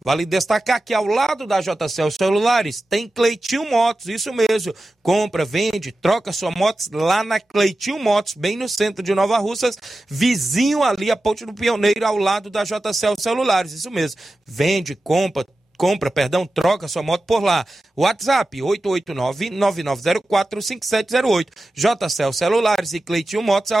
Vale destacar que ao lado da JCL Celulares tem Cleitinho Motos, isso mesmo. Compra, vende, troca sua motos lá na Cleitinho Motos, bem no centro de Nova Russas, vizinho ali a Ponte do Pioneiro, ao lado da JCL Celulares, isso mesmo. Vende, compra, compra, perdão, troca sua moto por lá. WhatsApp 889-9904-5708. JCL Celulares e Cleitinho Motos, a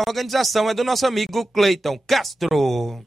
organização é do nosso amigo Cleiton Castro.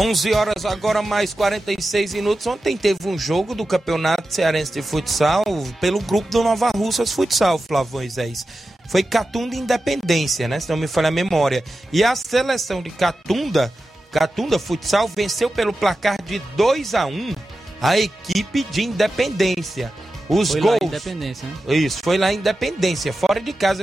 11 horas agora mais 46 minutos. Ontem teve um jogo do Campeonato Cearense de Futsal pelo grupo do Nova Russas Futsal, Flávio Moisés. Foi Catunda Independência, né? Se não me falha a memória. E a seleção de Catunda, Catunda Futsal, venceu pelo placar de 2 a 1 a equipe de Independência. Os Foi gols. lá Independência, né? Isso, foi lá Independência, fora de casa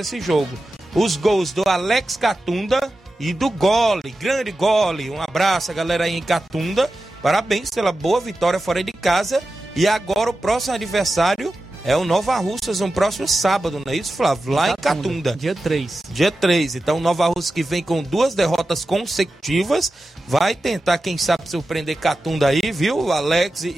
esse jogo. Os gols do Alex Catunda e do Gole, grande Gole. Um abraço, galera aí em Catunda. Parabéns pela boa vitória fora de casa. E agora o próximo adversário é o Nova Russas, no próximo sábado, não é isso, Flávio? Lá em Catunda. Dia 3. Dia 3. Então, Nova Russa que vem com duas derrotas consecutivas. Vai tentar, quem sabe, surpreender Catunda aí, viu? Alex e,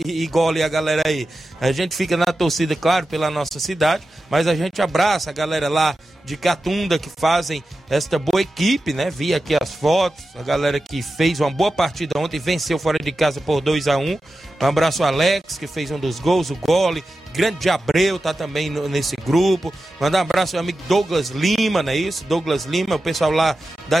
e Gole e a galera aí. A gente fica na torcida, claro, pela nossa cidade, mas a gente abraça a galera lá de Catunda que fazem esta boa equipe, né? Vi aqui as fotos, a galera que fez uma boa partida ontem, venceu fora de casa por 2 a 1 Um abraço ao Alex, que fez um dos gols, o Gole. Grande Abreu tá também no- nesse grupo. Mandar um abraço ao amigo Douglas Lima, não é isso? Douglas Lima, o pessoal lá da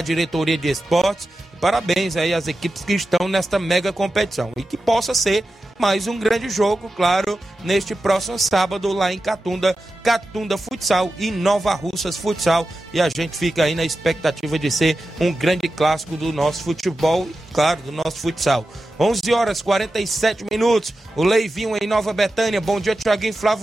diretoria de esportes. Parabéns aí às equipes que estão nesta mega competição. E que possa ser mais um grande jogo, claro, neste próximo sábado lá em Catunda, Catunda Futsal e Nova Russas Futsal. E a gente fica aí na expectativa de ser um grande clássico do nosso futebol e, claro, do nosso futsal. 11 horas 47 minutos. O Leivinho em Nova Betânia. Bom dia, Tiaguinho Flávio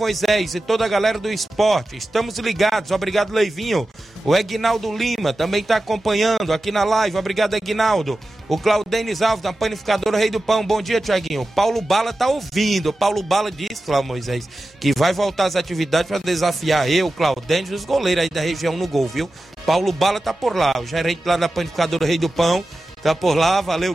Moisés e toda a galera do esporte. Estamos ligados. Obrigado, Leivinho. O Egnaldo Lima também está acompanhando aqui na live. Obrigado, Egnaldo. O Claudenis Alves, da panificadora Rei do Pão. Bom dia, Tiaguinho. Paulo Bala tá ouvindo. Paulo Bala disse, Flávio Moisés, que vai voltar às atividades para desafiar eu, o Claudenis e os goleiros aí da região no gol, viu? Paulo Bala tá por lá. O gerente lá da panificadora Rei do Pão Tá por lá, valeu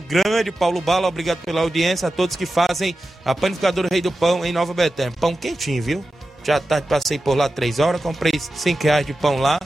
grande, Paulo Bala, obrigado pela audiência, a todos que fazem a panificadora Rei do Pão em Nova Betânia. Pão quentinho, viu? Já tá, passei por lá três horas, comprei cinco reais de pão lá.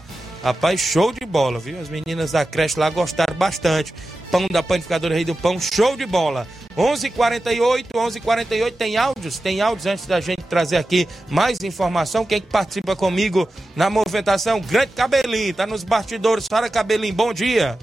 Rapaz, show de bola, viu? As meninas da creche lá gostaram bastante. Pão da panificadora Rei do Pão, show de bola. 11:48, 11:48 tem áudios, tem áudios antes da gente trazer aqui mais informação. Quem que participa comigo na movimentação? Grande Cabelinho, tá nos bastidores. Fala Cabelinho, bom dia.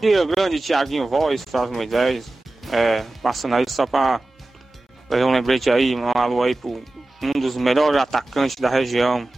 dia, grande Tiaguinho Voz, Flávio Moisés, é, passando aí só pra fazer um lembrete aí, um alô aí pro um dos melhores atacantes da região,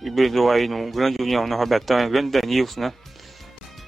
que brilhou aí no Grande União Nova Betânia, grande Denilson, né?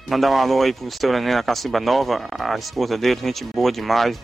Mandar um alô aí pro seu Nenê na Cacimba Nova, a esposa dele, gente boa demais.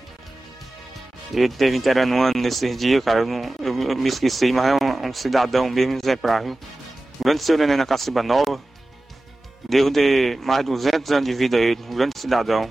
Ele teve inteirando um ano nesses dias, cara, eu, não, eu, eu me esqueci, mas é um, um cidadão mesmo exemplar, viu? Grande seu Nenê na Cacimba Nova, Deus dê mais de 200 anos de vida a ele, um grande cidadão.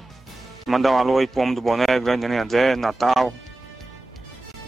Mandar um alô aí pro homem do boné, grande Nenê Natal.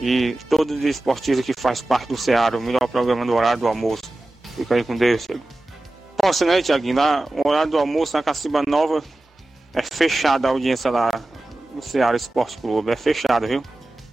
E todos os esportistas que faz parte do Ceará, o melhor programa do horário do almoço. Fica aí com Deus, Thiago. Posso, né, Tiaguinho? Lá, o horário do almoço na Caciba Nova é fechada a audiência lá no Ceará Esporte Clube. É fechada, viu?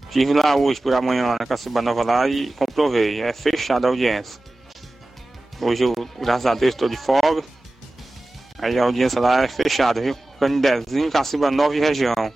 Estive lá hoje por amanhã lá na Caciba Nova lá e comprovei. É fechada a audiência. Hoje eu, graças a Deus, estou de folga. Aí a audiência lá é fechada, viu? Canidezinho, Caciba Nova e região.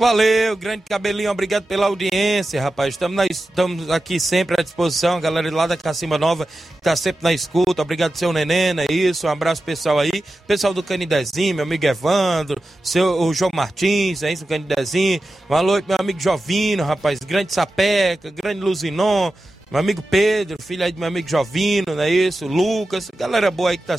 Valeu, grande cabelinho, obrigado pela audiência, rapaz. Estamos, na- estamos aqui sempre à disposição, a galera lá da Cacimba Nova que tá sempre na escuta. Obrigado, seu Neném, é isso. Um abraço pessoal aí. Pessoal do Canidezinho, meu amigo Evandro, seu, o João Martins, é isso, o Canidezinho. Um meu amigo Jovino, rapaz, grande Sapeca, grande Luzinon. meu amigo Pedro, filho aí do meu amigo Jovino, não é isso? Lucas, galera boa aí que tá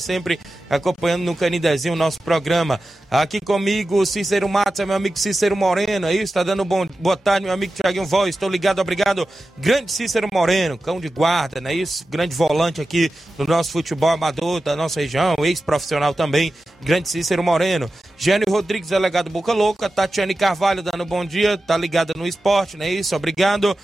sempre acompanhando no Canidezinho o nosso programa. Aqui comigo, Cícero Matos, é meu amigo Cícero Moreno, é isso? Tá dando bom, boa tarde, meu amigo Tiaguinho Voz, estou ligado, obrigado. Grande Cícero Moreno, cão de guarda, não é isso? Grande volante aqui no nosso futebol amador da nossa região, ex-profissional também, grande Cícero Moreno. Gênio Rodrigues, delegado Boca Louca, Tatiane Carvalho dando bom dia, tá ligada no esporte, não é isso? Obrigado.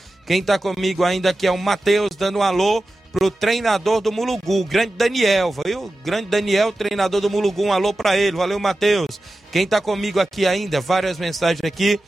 Quem tá comigo ainda aqui é o Matheus, dando um alô pro treinador do Mulugu, grande Daniel, viu? Grande Daniel, treinador do Mulugu, um alô pra ele, valeu Matheus. Quem tá comigo aqui ainda, várias mensagens aqui.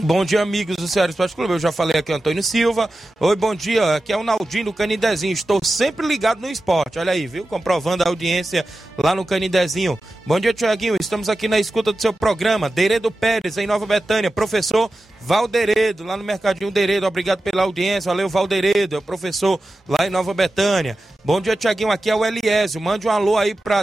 Bom dia, amigos do Ceará Esporte Clube. Eu já falei aqui, Antônio Silva. Oi, bom dia. Aqui é o Naldinho do Canidezinho. Estou sempre ligado no esporte. Olha aí, viu? Comprovando a audiência lá no Canidezinho. Bom dia, Tiaguinho. Estamos aqui na escuta do seu programa. Deredo Pérez, em Nova Betânia. Professor Valderedo, lá no Mercadinho Deredo. Obrigado pela audiência. Valeu, Valderedo. É o professor lá em Nova Betânia. Bom dia, Tiaguinho. Aqui é o Eliésio. Mande um alô aí pra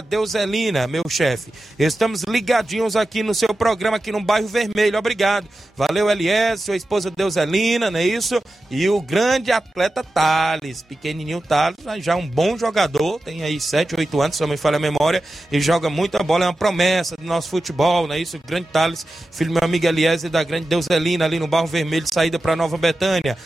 Deuselina, meu chefe. Estamos ligadinhos aqui no seu programa, aqui no bairro Vermelho. Obrigado. Valeu, Eliésio, sua esposa Deuselina, não é isso? E o grande atleta Thales, pequenininho Thales, já um bom jogador, tem aí 7, 8 anos, se não me falha a memória, e joga muita bola, é uma promessa do nosso futebol, não é isso? O grande Thales, filho do meu amigo Eliésio e da grande Deuselina, ali no bairro Vermelho, saída para Nova Betânia.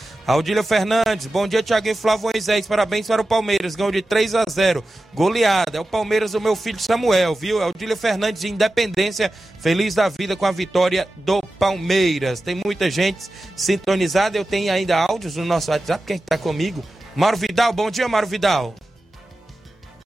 Aldília Fernandes, bom dia, e Flávio Moisés, parabéns para o Palmeiras, ganhou de 3 a 0 goleada, é o Palmeiras do meu filho Samuel, viu? Aldília Fernandes de Independência, feliz da vida com a vitória do Palmeiras. Tem muita gente sintonizada, eu tenho ainda áudios no nosso WhatsApp, quem está comigo? Mauro Vidal, bom dia, Mauro Vidal.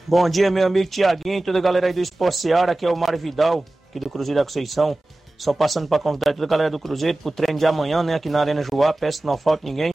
Bom dia, meu amigo Tiaguinho toda a galera aí do Esporte Seara, aqui é o Mário Vidal, aqui do Cruzeiro da Conceição. Só passando para convidar toda a galera do Cruzeiro pro treino de amanhã, né, aqui na Arena Joá, peço que não falte ninguém.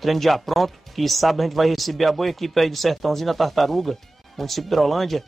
Treino já pronto, que sábado a gente vai receber a boa equipe aí do Sertãozinho da Tartaruga, município de Hidrolândia.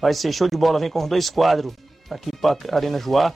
Vai ser show de bola, vem com os dois quadros aqui para Arena Joá.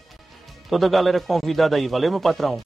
Toda a galera convidada aí, valeu meu patrão?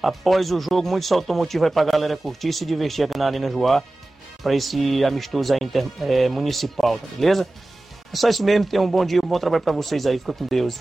Após o jogo, muitos automotivos vai pra galera curtir e se divertir aqui na Arena Joá para esse amistoso aí inter, é, municipal, tá beleza? É só isso mesmo, tenham um bom dia, um bom trabalho para vocês aí, fica com Deus.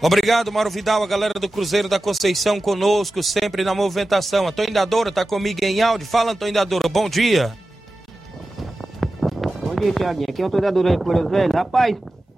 Obrigado, Mauro Vidal, a galera do Cruzeiro da Conceição conosco, sempre na movimentação. Antônio Dadora tá comigo em áudio. Fala, Antônio Dadora, bom dia. Bom dia, Tiaguinho. Aqui é o Antônio Dadora por velho. Rapaz,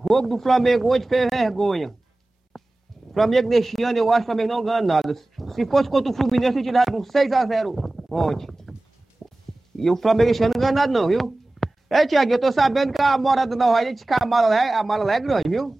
jogo do Flamengo hoje fez vergonha. Flamengo neste ano, eu acho que o Flamengo não ganha nada. Se fosse contra o Fluminense, eu tirava um 6x0 ontem. E o Flamengo este ano não ganha nada não, viu? É, Tiaguinho, eu tô sabendo que a morada da Royal, a mala, é, a mala é grande, viu?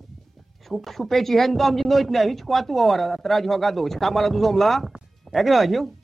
Chupete ré não dorme de noite, né? 24 horas atrás de jogador. A mala dos homens lá é grande, viu?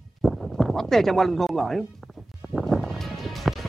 Potente a mala dos homens lá, viu?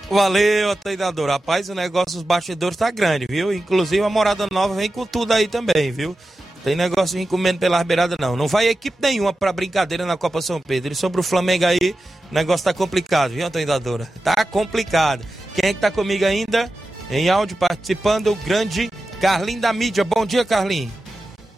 Valeu, treinador. Rapaz, o negócio dos bastidores tá grande, viu? Inclusive a morada nova vem com tudo aí também, viu? Tem negócio de comendo pelas beiradas, não. Não vai equipe nenhuma pra brincadeira na Copa São Pedro. E sobre o Flamengo aí, o negócio tá complicado, viu, treinadora? Tá complicado. Quem é que tá comigo ainda? Em áudio, participando, o grande Carlinho da mídia. Bom dia, Carlinho.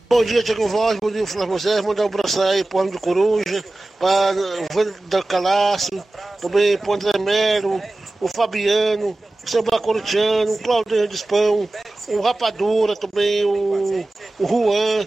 Bom dia, Tiago Voz, bom dia, Flávio Moisés, mandar um abraço aí pro Homem do Coruja, para o da Calaço, também pro André Melo, o Fabiano, o Samba Corutiano, o Claudio Dispão, o Rapadura, também o, o Juan,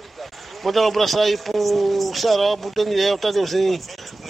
mandar um abraço aí pro Sarobo, o Daniel, Tadeuzinho,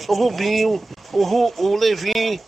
o Rubinho, o, Ru, o Levin,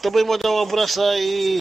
também mandar um abraço aí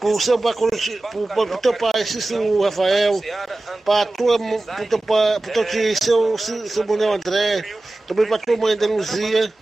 pro seu pro, pro teu pai, Cícero Rafael, pra tua, pro teu pai, pro teu tio, seu, seu Manuel André, também pra tua mãe Denuzia,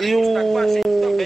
e o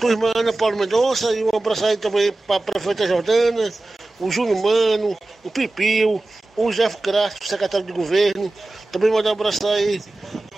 tua irmã Ana Paula Mendonça, e um abraço aí também pra prefeita Jordana, o Júnior Mano, o Pipio, o Jeff Crasto, secretário de governo, também mandar um abraço aí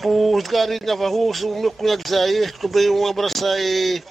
pros garis de Nova o meu cunhado Isaías, também um abraço aí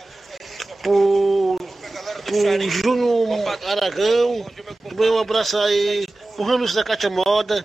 pro pro Júnior Aragão, também um abraço aí pro Ramos da Cátia Moda,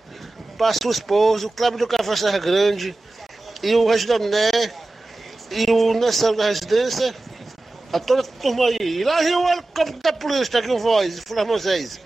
para sua esposa, o Cláudio do Café Serra Grande, e o Reginaldo Né, e o Nessão da Residência, a toda a turma aí. E lá Rio o campo da polícia, tá aqui o voz, Flávio Moisés.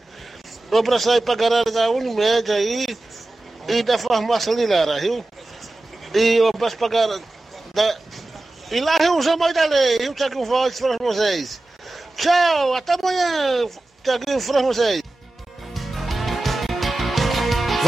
Um abraço aí pra galera da Unimed aí e da farmácia Lilara, viu? E um abraço pra galera da. E lá Rio Jamal da Lei, Rio Tiago Voz, Flávio Moisés. Tchau, até amanhã, Tiaguinho Franzei.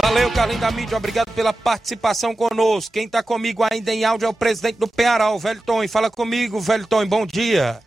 Valeu, Carlinhos da Mídia, obrigado pela participação conosco. Quem está comigo ainda em áudio é o presidente do Peará, o Velho Tom. Fala comigo, Velho Tom, bom dia.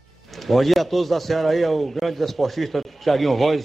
Bom dia a todos da Ceará aí, é o grande desportista Tiaguinho Voz,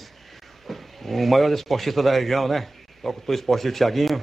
o maior desportista da região, né? Locutor esportivo Tiaguinho.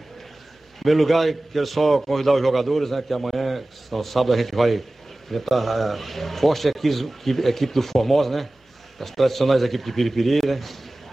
Em primeiro lugar, quero só convidar os jogadores, né? Que amanhã, no sábado, a gente vai enfrentar a forte equipe, equipe do Formosa, né? As tradicionais equipes de Piripiri, né?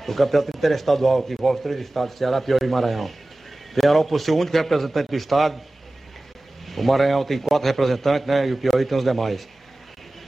O campeonato interestadual que envolve três estados, Ceará, Piauí e Maranhão. Penharol, por ser o único representante do estado, o Maranhão tem quatro representantes, né? E o Piauí tem os demais.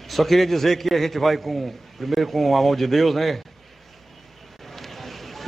Só queria dizer que a gente vai com, primeiro com a mão de Deus, né?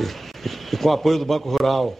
E, e com o apoio do Banco Rural.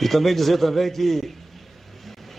E também dizer também que,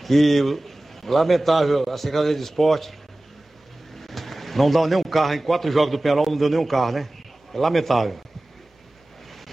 que lamentável a Secretaria de Esporte não dá nenhum carro, em quatro jogos do Penal não deu nenhum carro, né? É lamentável.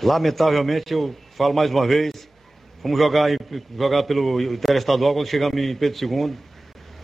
Lamentavelmente, eu falo mais uma vez, fomos jogar, jogar pelo Interestadual quando chegamos em Pedro II.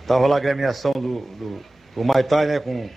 Tava lá a agremiação do, do, do Maitai, né? Com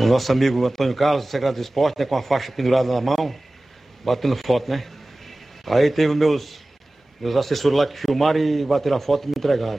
o nosso amigo Antônio Carlos, secretário de esporte, né? Com a faixa pendurada na mão, batendo foto, né? Aí teve meus, meus assessores lá que filmaram e bateram a foto e me entregaram.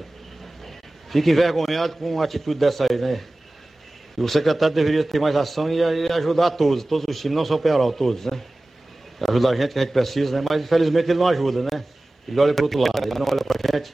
Fico envergonhado com uma atitude dessa aí, né? E o secretário deveria ter mais ação e, e ajudar todos, todos os times, não só o Penharol, todos, né? Ajudar a gente que a gente precisa, né? Mas infelizmente ele não ajuda, né? Ele olha para outro lado, ele não olha para a gente.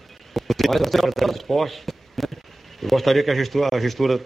Mas o secretário de esporte, né? Eu gostaria que a gestora, a, gestora,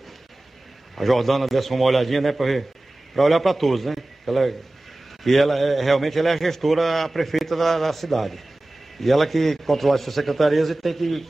a Jordana desse uma olhadinha, né? Para olhar para todos, né? Ela, e ela é, realmente ela é a gestora, a prefeita da, da cidade. E ela que controla as suas secretarias e tem que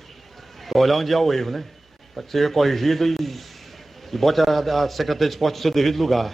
olhar onde há o erro, né? Para que seja corrigido e e bote a, a Secretaria de Esporte no seu devido lugar.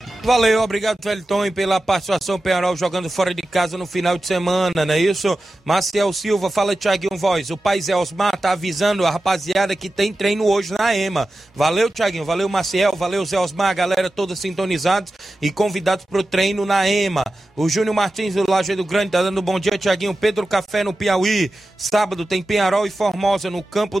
Valeu, obrigado, Felton, pela participação Penharol jogando fora de casa no final de semana, não é isso? Maciel Silva, fala Thiaguinho Voz. O pai Zé Osmar tá avisando a rapaziada que tem treino hoje na EMA. Valeu, Thiaguinho, valeu, Maciel, valeu, Zé Osmar, galera toda sintonizados e convidados pro treino na EMA. O Júnior Martins do Lajeado Grande tá dando bom dia, Thiaguinho. Pedro Café no Piauí. Sábado tem Penharol e Formosa no campo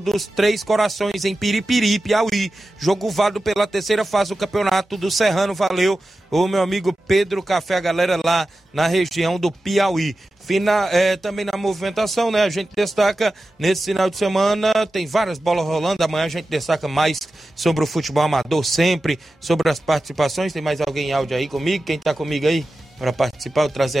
dos Três Corações em Piripiri, Piauí. Jogo válido pela terceira fase do campeonato do Serrano. Valeu o meu amigo Pedro Café, a galera lá na região do Piauí. Fina, é, também na movimentação, né? A gente destaca nesse final de semana, tem várias bolas rolando. Amanhã a gente destaca mais sobre o futebol amador, sempre, sobre as participações. Tem mais alguém em áudio aí comigo? Quem tá comigo aí para participar? Eu trazer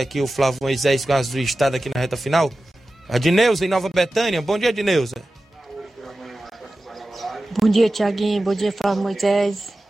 aqui o Flávio Moisés, caso do estado aqui na reta final. A Dineuza em Nova Betânia. Bom dia, Dineuza. Bom dia, Tiaguinho. Bom dia, Flávio Moisés.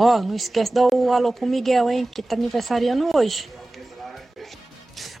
Ó, não esquece de dar o alô pro Miguel, hein? Que tá aniversariando hoje.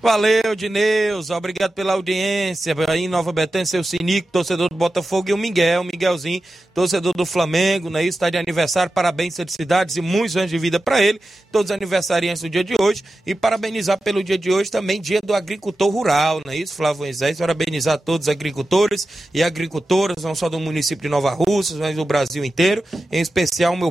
Valeu, Dineus. Obrigado pela audiência. Aí em Nova Betânia, seu Sinico, torcedor do Botafogo, e o Miguel, Miguelzinho, torcedor do Flamengo, né? Está de aniversário. Parabéns, felicidades e muitos anos de vida para ele. Todos aniversariantes do dia de hoje. E parabenizar pelo dia de hoje também, dia do agricultor rural, não é isso, Flávio Moisés? Parabenizar todos os agricultores e agricultoras, não só do município de Nova Russas, mas do Brasil inteiro. Em especial, meu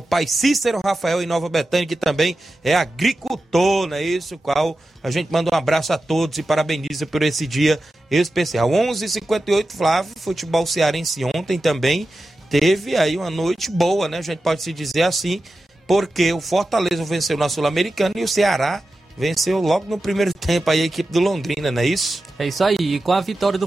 pai Cícero Rafael em Nova Betânia, que também é agricultor, não é isso? Qual a gente manda um abraço a todos e parabeniza por esse dia especial. 11:58 Flávio, futebol cearense ontem também teve aí uma noite boa, né? A gente pode se dizer assim, porque o Fortaleza venceu na Sul-Americana e o Ceará venceu logo no primeiro tempo aí a equipe do Londrina, não é isso? É isso aí. E com a vitória do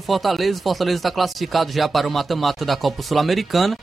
Fortaleza, o Fortaleza está classificado já para o mata-mata da Copa Sul-Americana.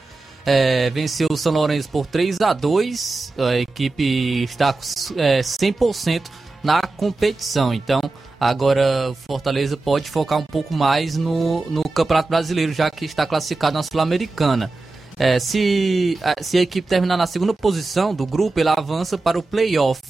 É, venceu o São Lourenço por 3 a 2 A equipe está é, 100% na competição. Então, agora Fortaleza pode focar um pouco mais no, no Campeonato Brasileiro, já que está classificado na Sul-Americana. É, se, se a equipe terminar na segunda posição do grupo, ela avança para o playoff.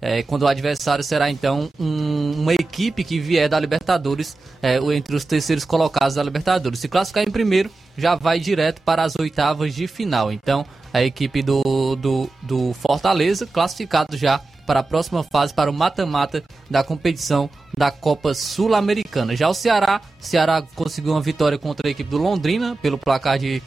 É, quando o adversário será então um, uma equipe que vier da Libertadores, é, entre os terceiros colocados da Libertadores. Se classificar em primeiro, já vai direto para as oitavas de final. Então, a equipe do, do, do Fortaleza, classificado já para a próxima fase, para o mata-mata da competição da Copa Sul-Americana. Já o Ceará, Ceará conseguiu uma vitória contra a equipe do Londrina pelo placar de,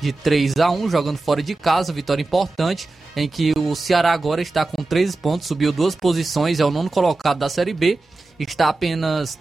de 3 a 1 jogando fora de casa, vitória importante, em que o Ceará agora está com 13 pontos, subiu duas posições, é o nono colocado da Série B, está apenas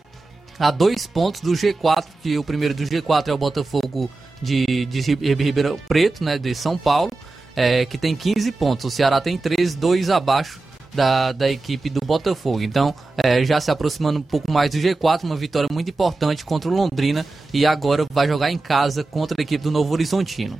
a dois pontos do G4, que o primeiro do G4 é o Botafogo de, de Ribeirão Preto, né, de São Paulo, é, que tem 15 pontos. O Ceará tem 13, dois abaixo da, da equipe do Botafogo. Então, é, já se aproximando um pouco mais do G4, uma vitória muito importante contra o Londrina e agora vai jogar em casa contra a equipe do Novo Horizontino.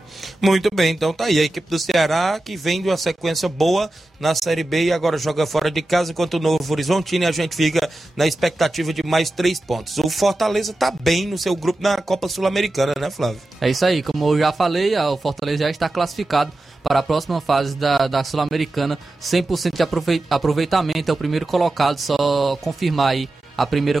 Muito bem, então tá aí. A equipe do Ceará que vem de uma sequência boa na Série B e agora joga fora de casa enquanto o Novo Horizontino e a gente fica na expectativa de mais três pontos. O Fortaleza tá bem no seu grupo na Copa Sul-Americana, né, Flávio? É isso aí, como eu já falei, o Fortaleza já está classificado para a próxima fase da, da Sul-Americana, 100% de aproveitamento, é o primeiro colocado, só confirmar aí a primeira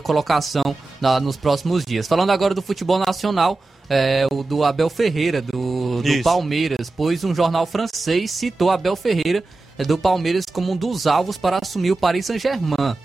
colocação na, nos próximos dias. Falando agora do futebol nacional, é, o do Abel Ferreira, do, do Palmeiras, pois um jornal francês citou Abel Ferreira é, do Palmeiras como um dos alvos para assumir o Paris Saint-Germain.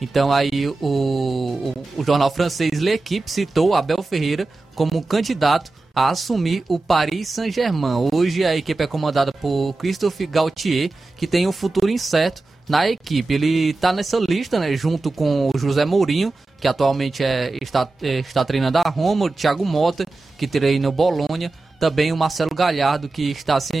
Então aí o, o, o, jornal francês L'Equipe citou Abel Ferreira como um candidato a assumir o Paris Saint-Germain. Hoje a equipe é comandada por Christophe Gaultier, que tem um futuro incerto na equipe. Ele está nessa lista, né, junto com o José Mourinho, que atualmente é, está, é, está treinando a Roma, o Thiago Mota, que treina o Bolonha, também o Marcelo Galhardo, que está sem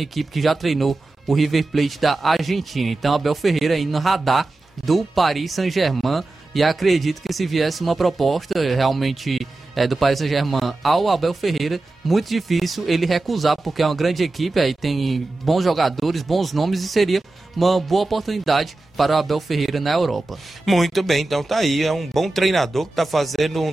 equipe, que já treinou o River Plate da Argentina. Então, Abel Ferreira aí no radar do Paris Saint-Germain e acredito que se viesse uma proposta realmente é, do Paris Saint-Germain ao Abel Ferreira, muito difícil ele recusar, porque é uma grande equipe, aí tem bons jogadores, bons nomes e seria uma boa oportunidade para o Abel Ferreira na Europa. Muito bem, então tá aí, é um bom treinador que está fazendo um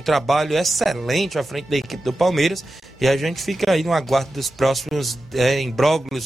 trabalho excelente à frente da equipe do Palmeiras e a gente fica aí no aguardo dos próximos é,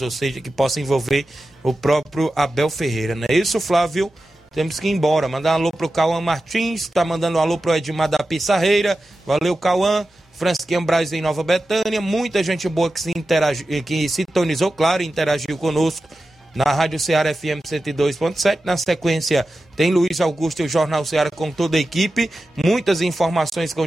ou seja, que possa envolver o próprio Abel Ferreira, não é isso, Flávio? Temos que ir embora. Mandar um alô pro Cauã Martins, tá mandando um alô pro Edmar da Pissarreira. Valeu, Cauã. Francisquinho Braz em Nova Betânia. Muita gente boa que se interagiu, que sintonizou, claro, interagiu conosco na Rádio Ceará FM 102.7. Na sequência, tem Luiz Augusto e o Jornal Ceará com toda a equipe. Muitas informações com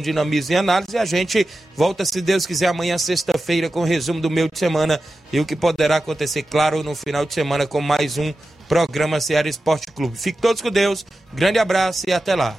dinamismo e análise. A gente volta, se Deus quiser, amanhã, sexta-feira, com o resumo do meio de semana e o que poderá acontecer, claro, no final de semana com mais um programa Ceará Esporte Clube. Fique todos com Deus. Grande abraço e até lá.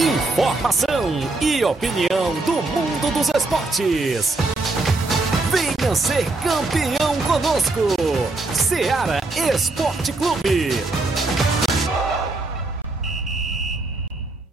Informação e opinião do mundo dos esportes. Venha ser campeão conosco. Ceará Esporte Clube.